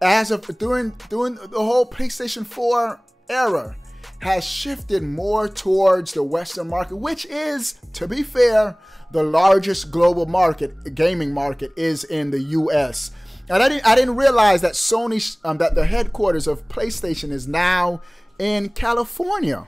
as of during during the whole PlayStation 4 era, has shifted more towards the Western market, which is, to be fair, the largest global market, gaming market, is in the US. and I didn't I didn't realize that Sony um, that the headquarters of PlayStation is now in California.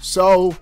So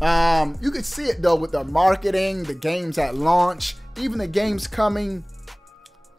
um, you could see it though with the marketing, the games at launch, even the games coming.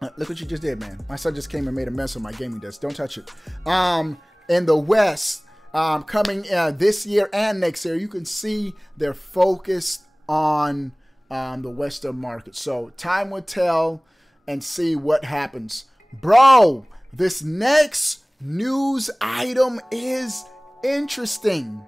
Uh, look what you just did, man. My son just came and made a mess on my gaming desk. Don't touch it. Um, in the West, um, coming uh, this year and next year, you can see they're focused on um, the Western market. So time will tell and see what happens. Bro, this next news item is interesting.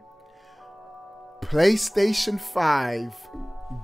PlayStation 5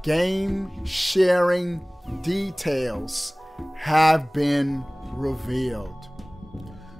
game sharing details have been revealed.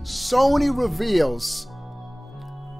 Sony reveals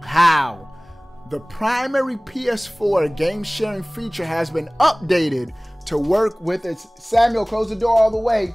how the primary PS4 game sharing feature has been updated to work with its Samuel, close the door all the way.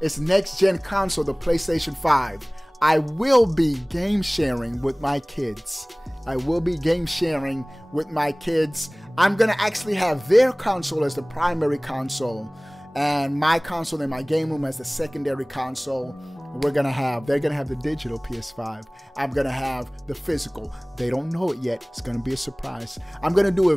Its next gen console, the PlayStation 5. I will be game sharing with my kids. I will be game sharing with my kids. I'm gonna actually have their console as the primary console, and my console in my game room as the secondary console. We're gonna have, they're gonna have the digital PS5. I'm gonna have the physical. They don't know it yet. It's gonna be a surprise. I'm gonna do a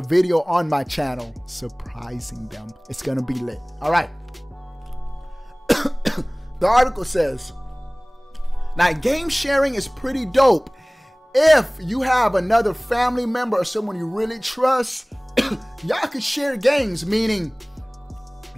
video on my channel surprising them. It's gonna be lit. All right. the article says, now game sharing is pretty dope if you have another family member or someone you really trust, y'all can share games, meaning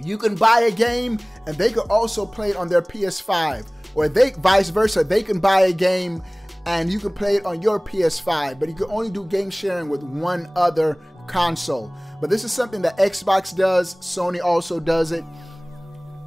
you can buy a game and they could also play it on their PS5. Or they vice versa, they can buy a game and you can play it on your PS5, but you can only do game sharing with one other console. But this is something that Xbox does, Sony also does it.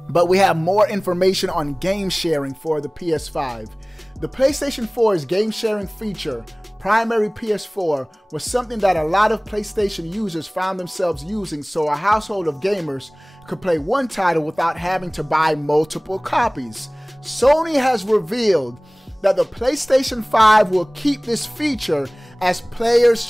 But we have more information on game sharing for the PS5. The PlayStation 4's game sharing feature, primary PS4, was something that a lot of PlayStation users found themselves using so a household of gamers could play one title without having to buy multiple copies. Sony has revealed that the PlayStation 5 will keep this feature as players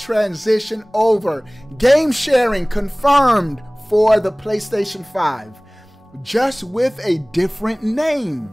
transition over. Game sharing confirmed for the PlayStation 5, just with a different name.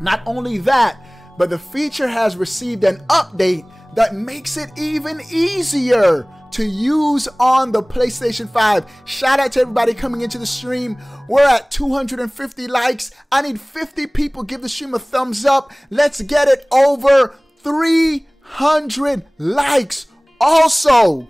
Not only that, but the feature has received an update that makes it even easier to use on the PlayStation 5. Shout out to everybody coming into the stream. We're at 250 likes. I need 50 people give the stream a thumbs up. Let's get it over 300 likes. Also,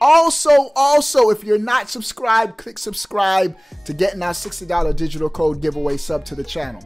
also, also, if you're not subscribed, click subscribe to get our $60 digital code giveaway sub to the channel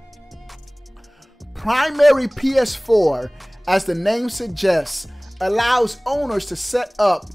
primary PS4, as the name suggests, allows owners to set up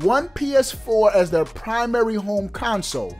one PS4 as their primary home console.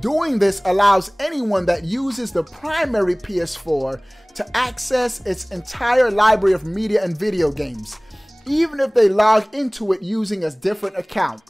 Doing this allows anyone that uses the primary PS4 to access its entire library of media and video games, even if they log into it using a different account.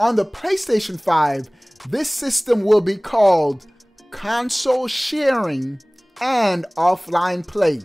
On the PlayStation 5, this system will be called console sharing and offline play.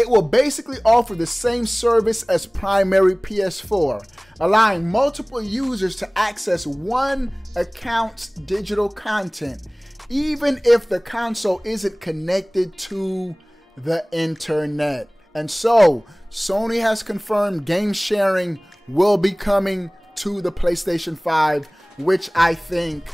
It will basically offer the same service as primary PS4, allowing multiple users to access one account's digital content, even if the console isn't connected to the internet. And so, Sony has confirmed game sharing will be coming to the PlayStation 5, which I think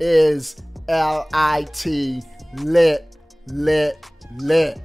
is L I T lit, lit, lit.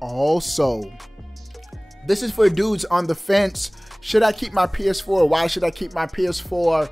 Also, this is for dudes on the fence. Should I keep my PS4? Why should I keep my PS4?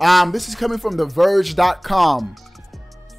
Um, this is coming from TheVerge.com.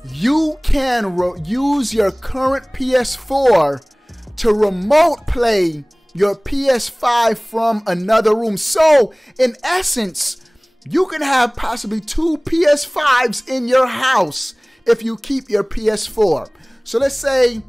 You can use your current PS4 to remote play your PS5 from another room. So, in essence, you can have possibly two PS5s in your house if you keep your PS4. So let's say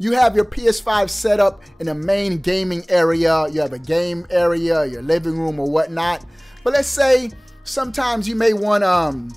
you have your PS5 set up in a main gaming area, you have a game area, your living room or whatnot. But let's say sometimes you may want um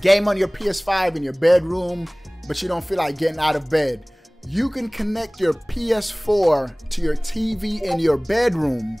game on your PS5 in your bedroom, but you don't feel like getting out of bed. You can connect your PS4 to your TV in your bedroom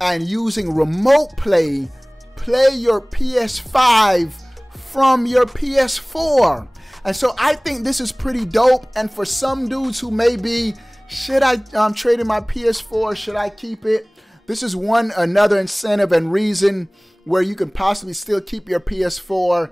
and using remote play, play your PS5 from your PS4. And so I think this is pretty dope. And for some dudes who may be, should I um, trade in my PS4? Should I keep it? This is one another incentive and reason where you can possibly still keep your PS4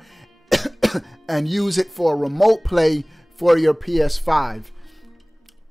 and use it for remote play for your PS5.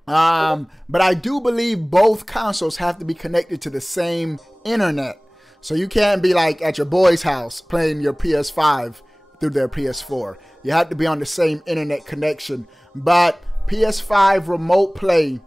Um, but I do believe both consoles have to be connected to the same internet. So you can't be like at your boy's house playing your PS5 through their PS4. You have to be on the same internet connection. But PS5 remote play,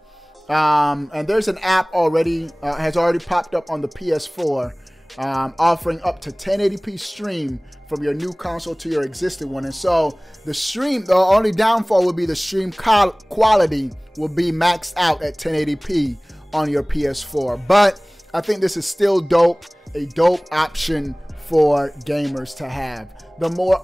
um, and there's an app already uh, has already popped up on the PS4, um, offering up to 1080p stream from your new console to your existing one. And so the stream, the only downfall would be the stream quality will be maxed out at 1080p on your PS4. But I think this is still dope, a dope option for gamers to have. The more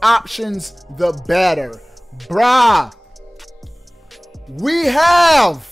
options, the better. Bruh, we have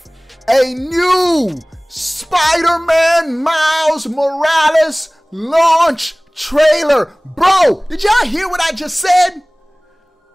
a new Spider Man Miles Morales launch trailer. Bro, did y'all hear what I just said?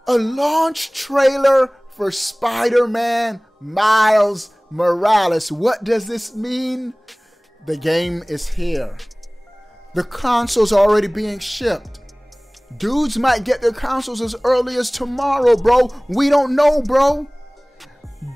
A launch trailer for Spider Man Miles Morales. What does this mean? The game is here. The console's are already being shipped. Dudes might get their consoles as early as tomorrow, bro. We don't know, bro.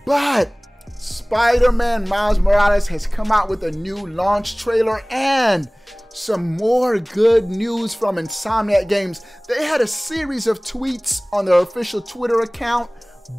But Spider Man Miles Morales has come out with a new launch trailer and some more good news from Insomniac Games. They had a series of tweets on their official Twitter account,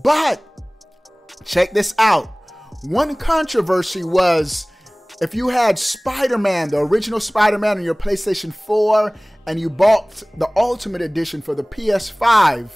but check this out. One controversy was if you had Spider Man, the original Spider Man, on your PlayStation 4, and you bought the Ultimate Edition for the PS5,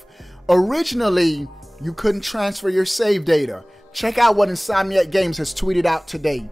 originally you couldn't transfer your save data. Check out what Insomniac Games has tweeted out today.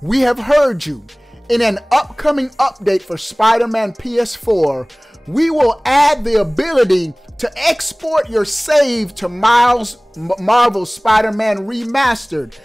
We have heard you. In an upcoming update for Spider Man PS4, we will add the ability to export your save to Miles Marvel Spider Man Remastered.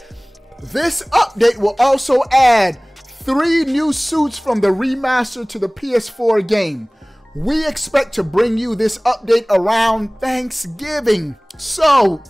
This update will also add three new suits from the remaster to the PS4 game. We expect to bring you this update around Thanksgiving. So,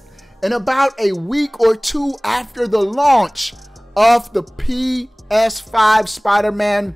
in about a week or two after the launch of the PS S5 Spider Man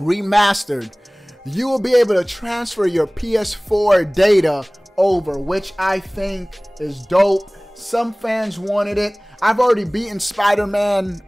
Remastered, you will be able to transfer your PS4 data over, which I think is dope. Some fans wanted it. I've already beaten Spider Man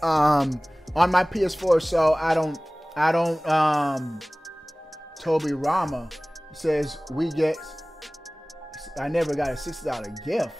um, on my PS4, so I don't, I don't, um, Toby Rama says we get, I never got a $60 gift.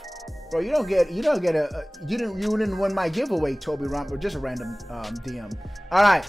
Bro, you don't get you don't get a, a you didn't you didn't win my giveaway, Toby Rama, just a random um, DM. All right.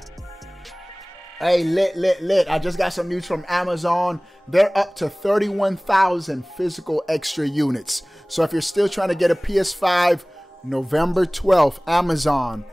Hey, lit, lit, lit. I just got some news from Amazon. They're up to 31,000 physical extra units. So if you're still trying to get a PS5, November 12th, Amazon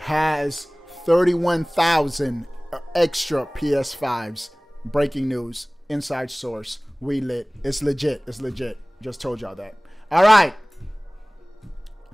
has 31,000 extra PS5s. Breaking news, inside source. We lit. It's legit. It's legit. Just told y'all that. All right.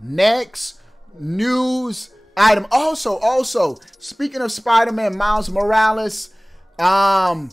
Next news item. Also, also, speaking of Spider-Man Miles Morales, um,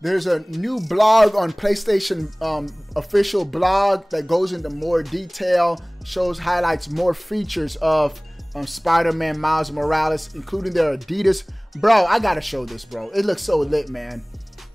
there's a new blog on PlayStation um, official blog that goes into more detail, shows highlights more features of um, Spider-Man Miles Morales, including their Adidas. Bro, I gotta show this, bro. It looks so lit, man.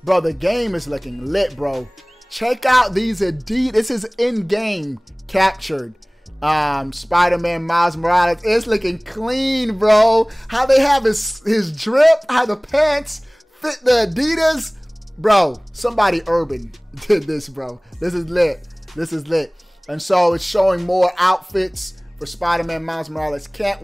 Bro, the game is looking lit, bro. Check out these Adidas. This is in-game captured um, Spider-Man Miles Morales. It's looking clean, bro. How they have his his drip, how the pants fit the Adidas. Bro, somebody urban did this, bro. This is lit. This is lit. And so it's showing more outfits for Spider-Man Miles Morales. Can't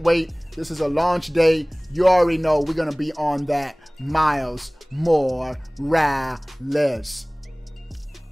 wait. This is a launch day. You already know we're gonna be on that Miles Morales.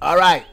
All right.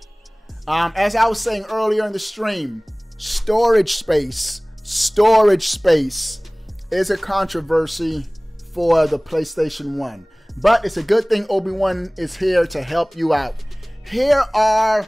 Um, as I was saying earlier in the stream, storage space, storage space is a controversy for the PlayStation 1. But it's a good thing Obi-Wan is here to help you out. Here are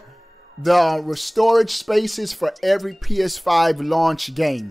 the storage spaces for every PS5 launch game.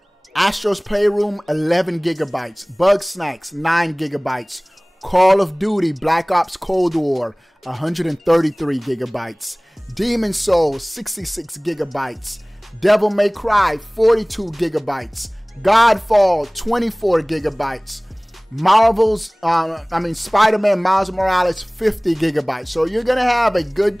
Astro's Playroom 11 gigabytes, Bugsnax 9 gigabytes, Call of Duty Black Ops Cold War 133 gigabytes, Demon's Souls, 66 gigabytes. Devil May Cry, 42 gigabytes. Godfall, 24 gigabytes. Marvel's, um, I mean, Spider Man Miles Morales, 50 gigabytes. So you're going to have a good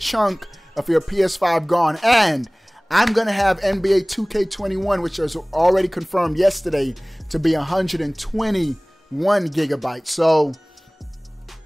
chunk of your PS5 gone. And I'm going to have NBA 2K21, which was already confirmed yesterday, to be 121 gigabytes. So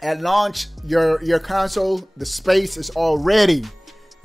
at launch, your your console, the space is already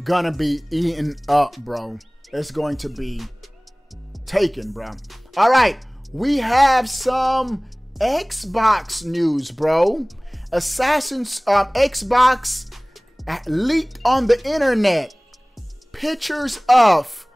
gonna be eaten up, bro. It's going to be taken, bro. All right, we have some Xbox news, bro. Assassin's um, Xbox leaked on the internet pictures of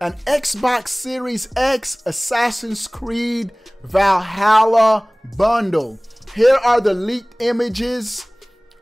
an Xbox Series X Assassin's Creed Valhalla bundle. Here are the leaked images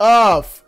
of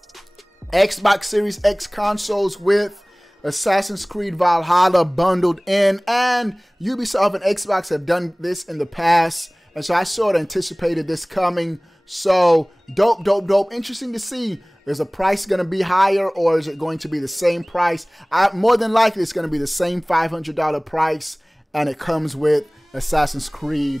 Xbox Series X consoles with Assassin's Creed Valhalla bundled in. And Ubisoft and Xbox have done this in the past. And so I sort of anticipated this coming. So dope, dope, dope. Interesting to see. Is the price going to be higher or is it going to be the same price? I, more than likely, it's going to be the same $500 price. And it comes with Assassin's Creed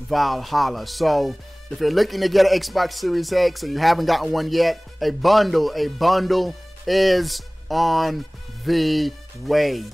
Valhalla. So if you're looking to get an Xbox Series X and you haven't gotten one yet, a bundle, a bundle is on the way.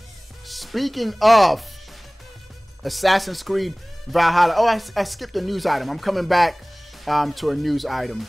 Speaking of Assassin's Creed Valhalla, oh, I, I skipped a news item. I'm coming back um, to a news item.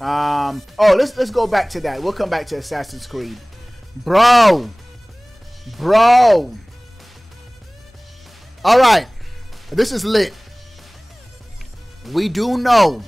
Um, oh, let's let's go back to that. We'll come back to Assassin's Creed, bro, bro. All right, this is lit. We do know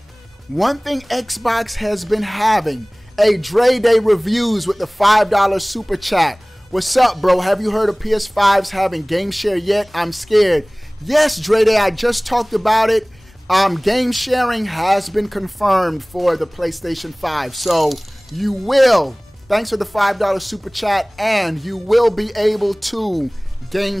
one thing Xbox has been having a Dre Day reviews with the $5 super chat. What's up, bro? Have you heard of PS5s having game share yet? I'm scared. Yes, Dre Day, I just talked about it. Um, game sharing has been confirmed for the PlayStation 5. So you will, thanks for the $5 super chat, and you will be able to game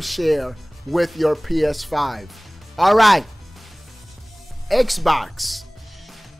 share with your PS5. All right. Xbox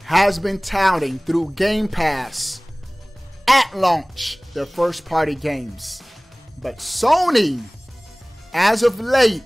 has been touting through Game Pass at launch their first party games. But Sony, as of late,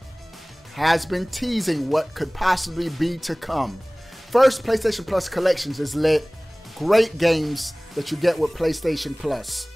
has been teasing what could possibly be to come. First, PlayStation Plus Collections is lit. Great games that you get with PlayStation Plus.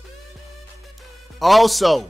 Also,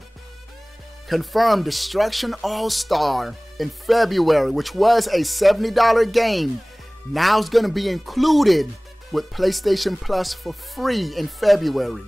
confirmed Destruction All Star in February, which was a $70 game now it's going to be included with PlayStation Plus for free in February.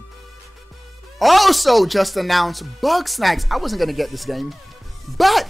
Also, just announced Bugsnax. I wasn't going to get this game, but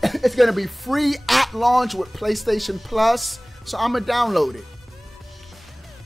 it's going to be free at launch with PlayStation Plus, so I'm going to download it.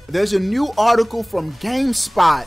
There's a new article from GameSpot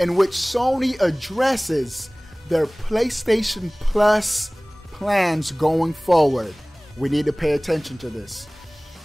in which Sony addresses their PlayStation Plus plans going forward. We need to pay attention to this.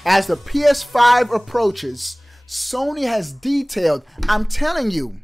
As the PS5 approaches, Sony has detailed, I'm telling you,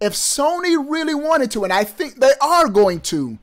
if Sony really wanted to, and I think they are going to,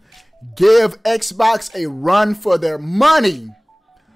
give Xbox a run for their money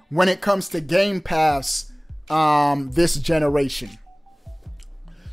when it comes to Game Pass um, this generation.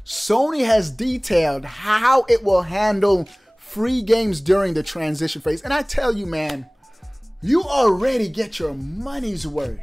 Sony has detailed how it will handle free games during the transition phase. And I tell you, man, you already get your money's worth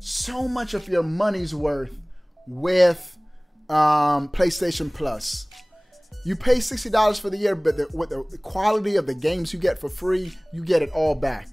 so much of your money's worth with um, PlayStation Plus. You pay $60 for the year, but the, with the quality of the games you get for free, you get it all back.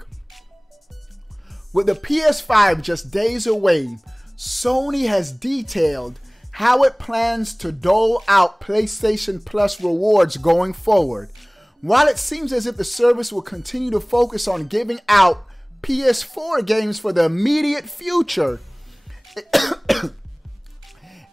With the PS5 just days away, Sony has detailed how it plans to dole out PlayStation Plus rewards going forward. While it seems as if the service will continue to focus on giving out PS4 games for the immediate future.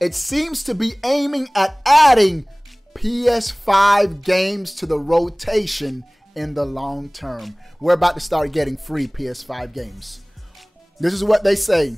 it seems to be aiming at adding PS5 games to the rotation in the long term. We're about to start getting free PS5 games. This is what they say.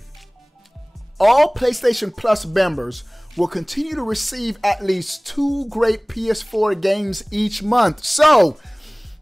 All PlayStation Plus members will continue to receive at least two great PS4 games each month. So,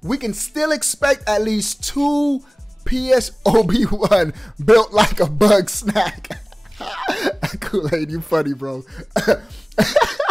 we can still expect at least two PS Obi-Wan built like a Bugsnax. Kool-Aid, you funny, bro.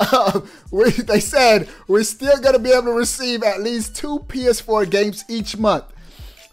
uh, we, they said we're still going to be able to receive at least two PS4 games each month.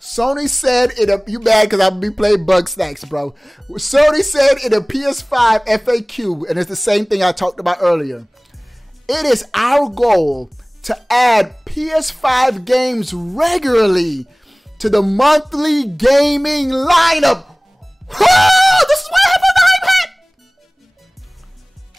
Sony said in a you mad because gonna be playing Bugsnax, bro. Sony said in a PS5 FAQ, and it's the same thing I talked about earlier. It is our goal to add PS5 games regularly to the monthly gaming lineup. This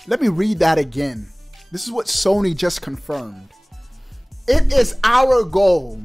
Let me read that again. This is what Sony just confirmed. It is our goal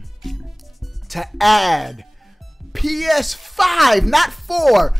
to add PS5, not 4,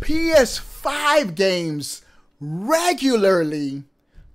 PS5 games regularly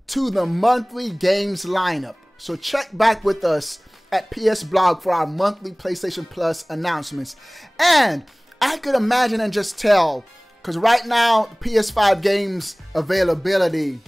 to the monthly games lineup. So check back with us at PS Blog for our monthly PlayStation Plus announcements. And I could imagine and just tell, because right now PS5 games availability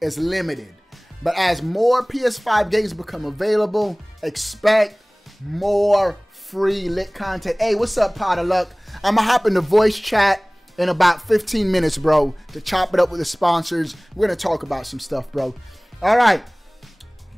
is limited. But as more PS5 games become available, expect more free lit content. Hey, what's up, Pot of Luck? I'm gonna hop in the voice chat in about 15 minutes, bro, to chop it up with the sponsors. We're gonna talk about some stuff, bro. All right.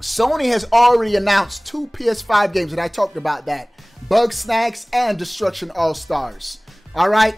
Sony has already announced two PS5 games, and I talked about that Bugsnax and Destruction All Stars. All right.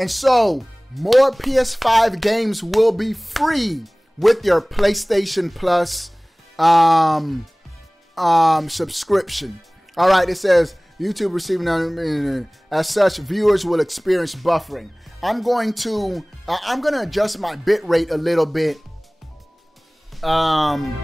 And so, more PS5 games will be free with your PlayStation Plus um, um, subscription. All right, it says YouTube receiving as such, viewers will experience buffering. I'm going to I'm going to adjust my bit rate a little bit um,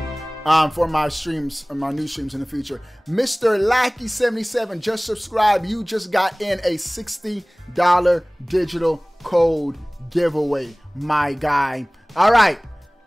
um, for my streams, my new streams in the future. Mr. Lackey77 just subscribe. You just got in a $60 digital code giveaway, my guy. All right.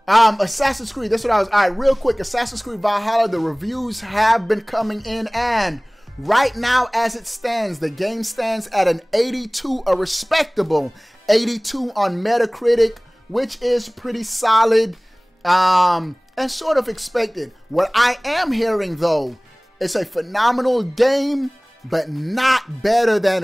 Um, Assassin's Creed, that's what I was. All right, real quick. Assassin's Creed Valhalla, the reviews have been coming in, and right now, as it stands, the game stands at an 82, a respectable 82 on Metacritic, which is pretty solid. Um, and sort of expected. What I am hearing though, it's a phenomenal game, but not better than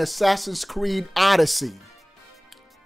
Assassin's Creed Odyssey.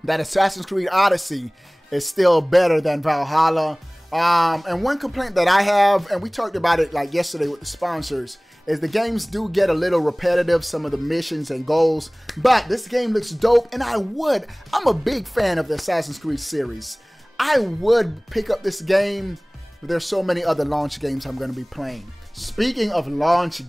That Assassin's Creed Odyssey is still better than Valhalla. Um, and one complaint that I have, and we talked about it like yesterday with the sponsors, is the games do get a little repetitive, some of the missions and goals. But this game looks dope, and I would. I'm a big fan of the Assassin's Creed series. I would pick up this game, but there's so many other launch games I'm going to be playing. Speaking of launch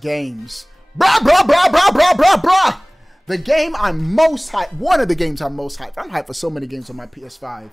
games, bruh, bruh, bruh, bruh, bruh, bruh, bruh. The game I'm most hyped, one of the games I'm most hyped. I'm hyped for so many games on my PS5.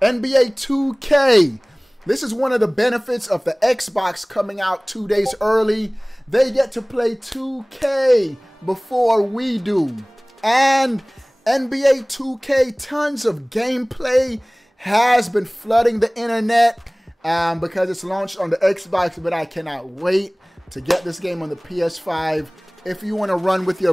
NBA 2K. This is one of the benefits of the Xbox coming out two days early. They get to play 2K before we do. And NBA 2K, tons of gameplay has been flooding the internet um, because it's launched on the Xbox, but I cannot wait to get this game on the PS5. If you want to run with your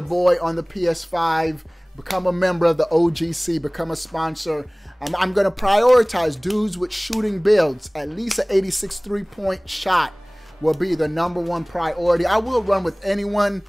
boy on the PS5, become a member of the OGC, become a sponsor. I'm, I'm going to prioritize dudes with shooting builds. At least an 86 three point shot will be the number one priority. I will run with anyone,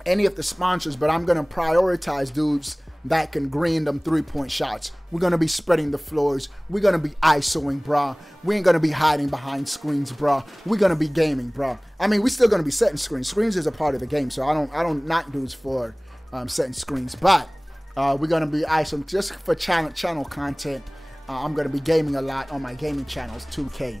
any of the sponsors, but I'm going to prioritize dudes that can green them three point shots. We're gonna be spreading the floors. We're gonna be ISOing, brah. We ain't gonna be hiding behind screens, brah. We're gonna be gaming, brah. I mean, we still gonna be setting screens. Screens is a part of the game, so I don't I don't knock dudes for um, setting screens, but uh, we're gonna be ISOing just for channel channel content. Uh, I'm gonna be gaming a lot on my gaming channels, 2K.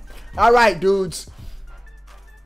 All right, dudes.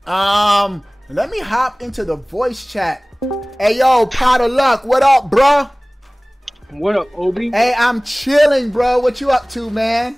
Um, let me hop into the voice chat. Hey yo, pot of luck. What up, bruh? What up, Obi? Hey, I'm chilling, bro. What you up to, man?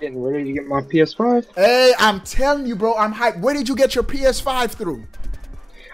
Getting ready to get my PS5. Hey, I'm telling you, bro. I'm hyped. Where did you get your PS5 through?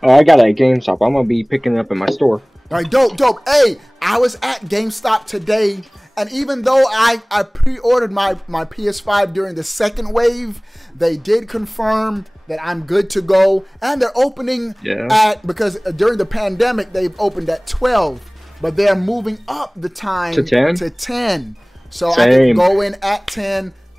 Oh, I got it at GameStop. I'm gonna be picking it up in my store. All right, dope, dope. Hey, I was at GameStop today, and even though I, I pre-ordered my, my PS5 during the second wave, they did confirm that I'm good to go. And they're opening yeah. at, because during the pandemic, they've opened at 12 but they're moving up the time to 10. To 10. So Same. I can go in at 10,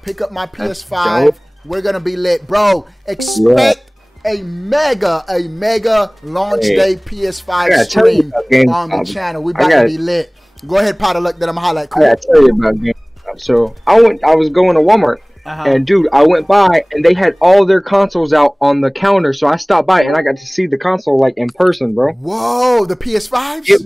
pick up my PS5. We're gonna be lit, bro. Expect yeah. a mega, a mega launch hey. day PS5 stream on the channel. We're about to be lit. Go ahead, Potter. Look, that I'm highlight. Cool. I gotta tell you about GameStop. So I went, I was going to Walmart Uh-huh. And dude, I went by and they had all their consoles out on the counter, so I stopped by and I got to see the console like in person, bro. Whoa, the PS5s? It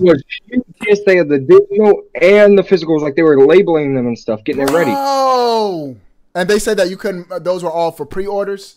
was huge. Yes, they had the digital and the physicals, like they were labeling them and stuff, getting it ready. Oh. And they said that you couldn't uh, those were all for pre-orders?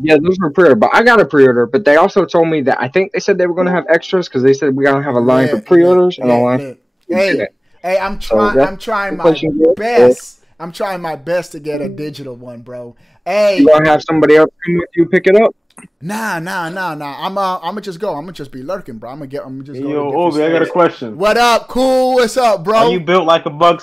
Yeah, those were pre-order, but I got a pre-order. But they also told me that I think they said they were gonna have extras because they said we gotta have a line for pre-orders and a lit, line. lit. Hey, hey, I'm trying that's I'm trying my question good. best. I'm trying my best to get a digital one, bro. Hey, You gonna have somebody else come with you pick it up? nah, nah, nah, nah. I'm uh, I'm gonna just go. I'm gonna just be lurking, bro. I'm gonna get. I'm gonna just go. to Yo, different Obi, I got a question. What up? Cool. What's up, bro? Are you built like a bug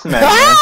snack, man?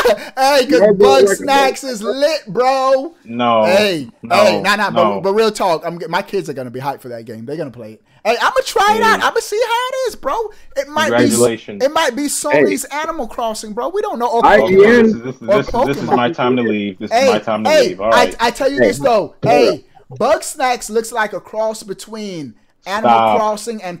hey, cause Yeah, Bug like a Snacks is lit, bro. No. hey, no, hey, nah, nah, no. but, but real talk. I'm my kids are gonna be hyped for that game. They're gonna play it. Hey, I'm gonna try it Hey. out. I'm gonna see how it is, bro. It might Congratulations. be. It might be Sony's Animal Crossing, bro. We don't know. Or I- Okay, Pokemon. This, is, this, is, or this, is, this is my time to leave. This Hey, is my time to hey, leave. All right. I, I tell you this though. Hey, Bugsnax looks like a cross between Animal Stop. Crossing and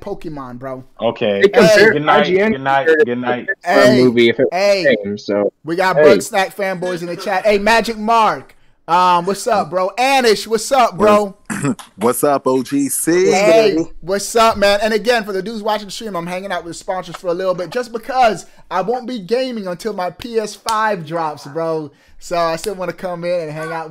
Pokemon, bro. okay. They compared Good night. IGN Good night. Good night. to a Hey, movie if it hey. the. So We got Hey. Bug Snack fanboys in the chat. Hey, Magic Mark. Um, what's up, bro? Anish, what's up, bro? What's up, OGC? Hey, what's up, man? And again, for the dudes watching the stream, I'm hanging out with sponsors for a little bit just because I won't be gaming until my PS5 drops, bro. So I still want to come in and hang out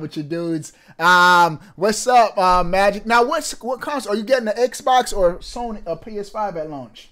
with you dudes. Um, what's up, uh, Magic? Now, what's what console are you getting? The Xbox or Sony a PS5 at launch?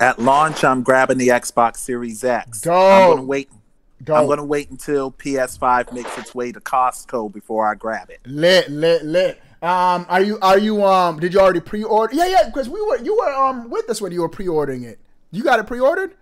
At launch, I'm grabbing the Xbox Series X. Dope. I'm gonna wait. Dope. I'm gonna wait until PS5 makes its way to Costco before I grab it. Lit, lit, lit. Um, are you are you um? Did you already pre-order? Yeah, yeah. Because we were you were um with us when you were pre-ordering it. You got it pre-ordered?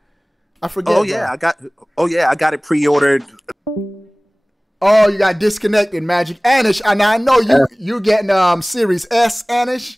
I forget. Oh bro. yeah, I got. Oh yeah, I got it pre-ordered. Oh, you got disconnected, Magic Anish. And I know you you getting um Series S, Anish.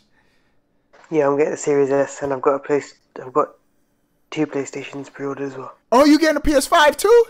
Yeah, I'm getting a Series S, and I've got a place. I've got two PlayStations pre-ordered as well. Oh, you getting a PS5 too?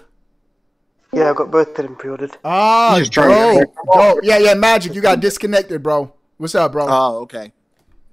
Yeah, I've got both of them pre-ordered. Ah, You just trying to dope, get- dope. Yeah, yeah, Magic. You got disconnected, bro. What's up, bro? Oh okay.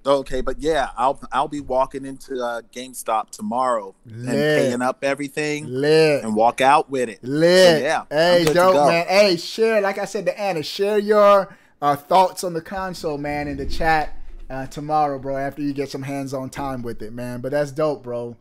Okay, but yeah, I'll I'll be walking into uh, GameStop tomorrow and Lit. paying up everything lit. and walk out with it. Lit. So, yeah, Hey, good dope, man. Hey, share, like I said to Anna, share your uh, thoughts on the console, man, in the chat uh, tomorrow, bro, after you get some hands on time with it, man. But that's dope, bro.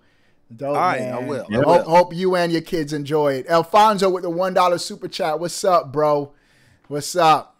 Dope, All right, man. I will. I Hope, will. hope you and your kids enjoy it. Alfonso with the $1 super chat. What's up, bro? What's up?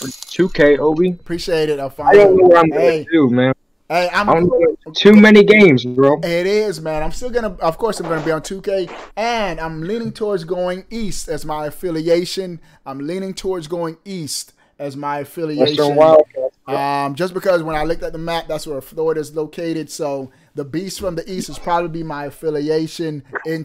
2K Obi. Appreciate it, I Alfonso. don't know what I'm gonna do, man. hey, I'm, I don't. Too many games, bro. It is, man. I'm still gonna, of course, I'm gonna be on 2K, and I'm leaning towards going east as my affiliation. I'm leaning towards going east as my affiliation. Western Wildcats. Um, just because when I looked at the map, that's where Florida's located. So the Beast from the East is probably my affiliation in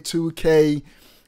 2K.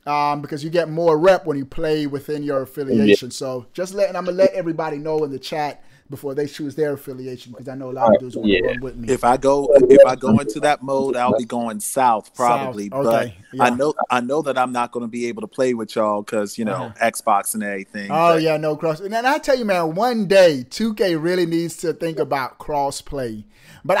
Um, because you get more rep when you play within your affiliation. So just letting I'm gonna let everybody know in the chat before they choose their affiliation because I know a lot of dudes want to Yeah. run with me. If I go if I go into that mode, I'll be going south probably. South, But yeah. I know I know that I'm not going to be able to play with y'all because you know Uh-huh. Xbox and everything. Oh but- yeah, no cross. And I tell you, man, one day 2K really needs to think about cross play. But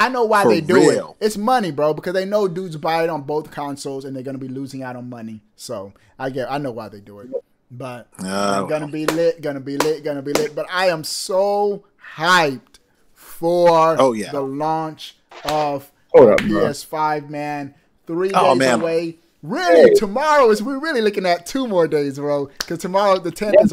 I know why For they do real. it. It's money, bro, because they know dudes buy it on both consoles and they're gonna be losing out on money. So I get, I know why they do it. But Oh. I'm gonna be lit, gonna be lit, gonna be lit. But I am so hyped for Oh, yeah. the launch of Hold up, bro. PS5, man. Three Oh, days man. away. Really, Hey. tomorrow is we're really looking at two more days, bro. Because tomorrow the 10th is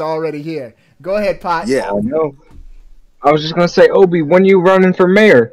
already here. Go ahead, Pot. Yeah. I know. I was just gonna say, Obi, when you running for mayor?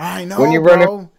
I know, When you bro. run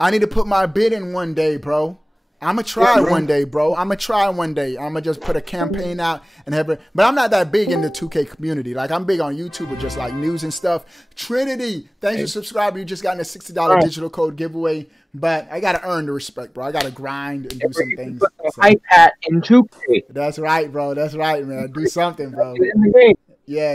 I need to put my bid in one day, bro. I'm gonna try one day, bro. I'm gonna try one day. I'm gonna just put a campaign out and have it. But I'm not that big in the 2K community. Like I'm big on YouTube with just like news and stuff. Trinity, thanks for subscribing. You just got a sixty dollar Right. digital code giveaway. But I gotta earn the respect, bro. I gotta grind and do some things. So, hat in 2K. that's right, bro. That's right, man. Do something, bro. Get in the game. Yeah,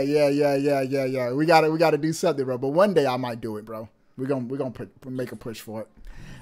yeah, yeah, yeah, yeah, yeah. We gotta we gotta do something, bro. But one day I might do it, bro. We're gonna we're gonna put, make a push for it.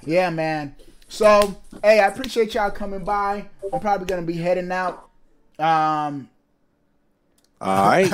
Yeah, man. So hey, I appreciate y'all coming by. I'm probably gonna be heading out. Um All right.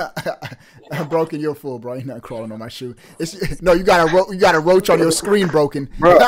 broken your full, bro. You're not crawling on my shoe. It's no, you got a ro- you got a roach on your screen broken. Bro.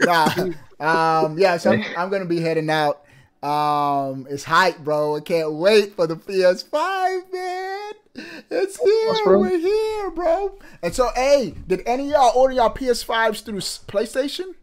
nah. Um, yeah, so I'm, I'm gonna be heading out. Um, it's hype, bro. I can't wait for the PS5, man. It's here. bro. We're here, bro. And so, hey, did any of y'all order y'all PS5s through PlayStation?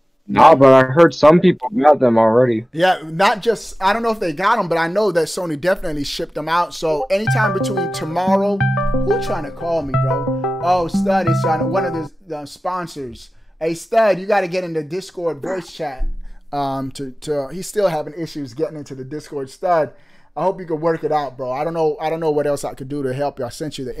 Nah, but I heard some people got them already. Yeah, not just I don't know if they got them, but I know that Sony definitely shipped them out. So anytime between tomorrow, who trying to call me, bro? Oh, Stud is trying to one of the, the sponsors. Hey, Stud, you got to get in the Discord voice chat. Um, to to he's still having issues getting into the Discord. Stud, I hope you can work it out, bro. I don't know I don't know what else I could do to help you. I sent you the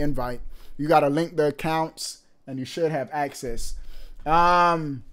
invite. You got to link the accounts, and you should have access. Um.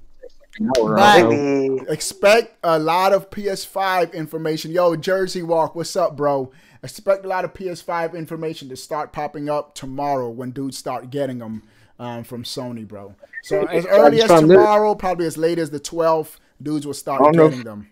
Now Right. Expect a lot of PS5 information. Yo, Jersey Walk, what's up, bro? Expect a lot of PS5 information to start popping up tomorrow when dudes start getting them um, from Sony, bro. So as early as tomorrow, probably as late as the 12th, dudes will start I know getting them.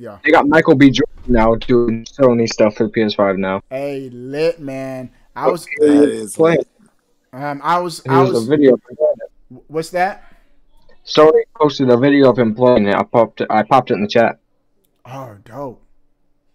Yeah. They got Michael B. Jordan now doing Sony stuff for the PS5 now. Hey, lit man. I was, That is Playing. um, I was, I There's a video. of him playing it. What's that? Sony posted a video of him playing it. I popped it. I popped it in the chat. Oh, dope.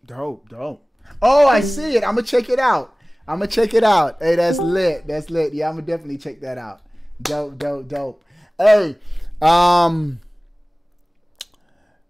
Dope, dope. Oh, I see it. I'm gonna check it out. I'm gonna check it out. Hey, that's lit. That's lit. Yeah, I'm gonna definitely check that out. Dope, dope, dope. Hey, um,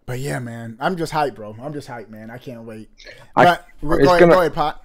but yeah, man, I'm just hyped, bro. I'm just hyped, man. I can't wait. I- But go it's ahead, gonna- go ahead, pot.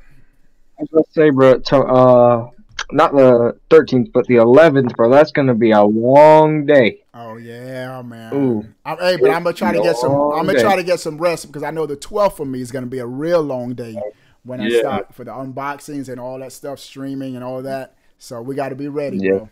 I was gonna say, bro, to, uh, not the 13th, but the 11th, bro. That's gonna be a long day. Oh yeah, man. Ooh. I'm, hey, but I'm gonna try to get some. I'm gonna try to get some rest because I know the 12th for me is gonna be a real long day when I start for the unboxings and all that stuff, streaming and all that. So we got to be ready, Yeah. bro.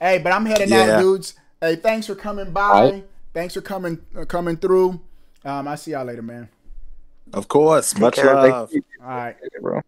Hey, but I'm heading Yeah. out, dudes. Hey, thanks for coming by. Alright. Thanks for coming uh, coming through. Um, I'll see y'all later, man. Of course. Much care. love. All right. you, bro.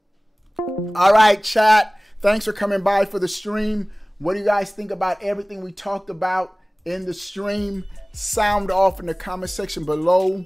All right, chat. Thanks for coming by for the stream. What do you guys think about everything we talked about in the stream? Sound off in the comment section below.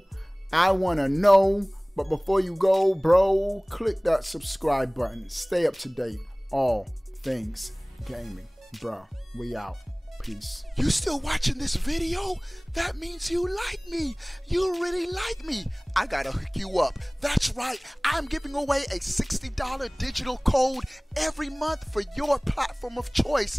I want to know. But before you go, bro, click that subscribe button. Stay up to date. All things gaming. Bro, we out. Peace. You still watching this video? That means you like me. You really like me. I gotta hook you up. That's right. I'm giving away a $60 digital code every month for your platform of choice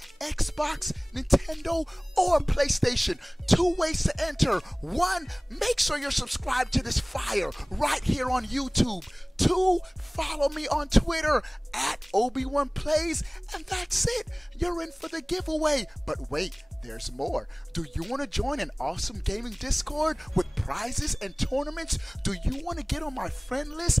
Xbox, Nintendo, or PlayStation. Two ways to enter. One, make sure you're subscribed to this fire right here on YouTube. Two, follow me on Twitter at OBE1plays. And that's it. You're in for the giveaway. But wait, there's more. Do you want to join an awesome gaming Discord with prizes and tournaments? Do you want to get on my friend list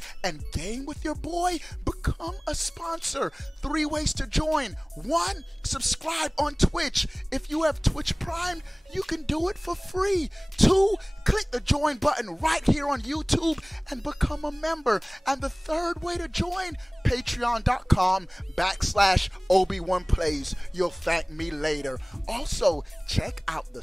and game with your boy? Become a sponsor. Three ways to join. One, subscribe on Twitch. If you have Twitch Prime, you can do it for free. Two, click the join button right here on YouTube and become a member. And the third way to join, patreon.com backslash OBE1plays. You'll thank me later. Also, Check out the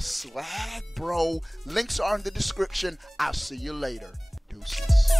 Slag Bro. Links are in the description. I'll see you later. Deuces.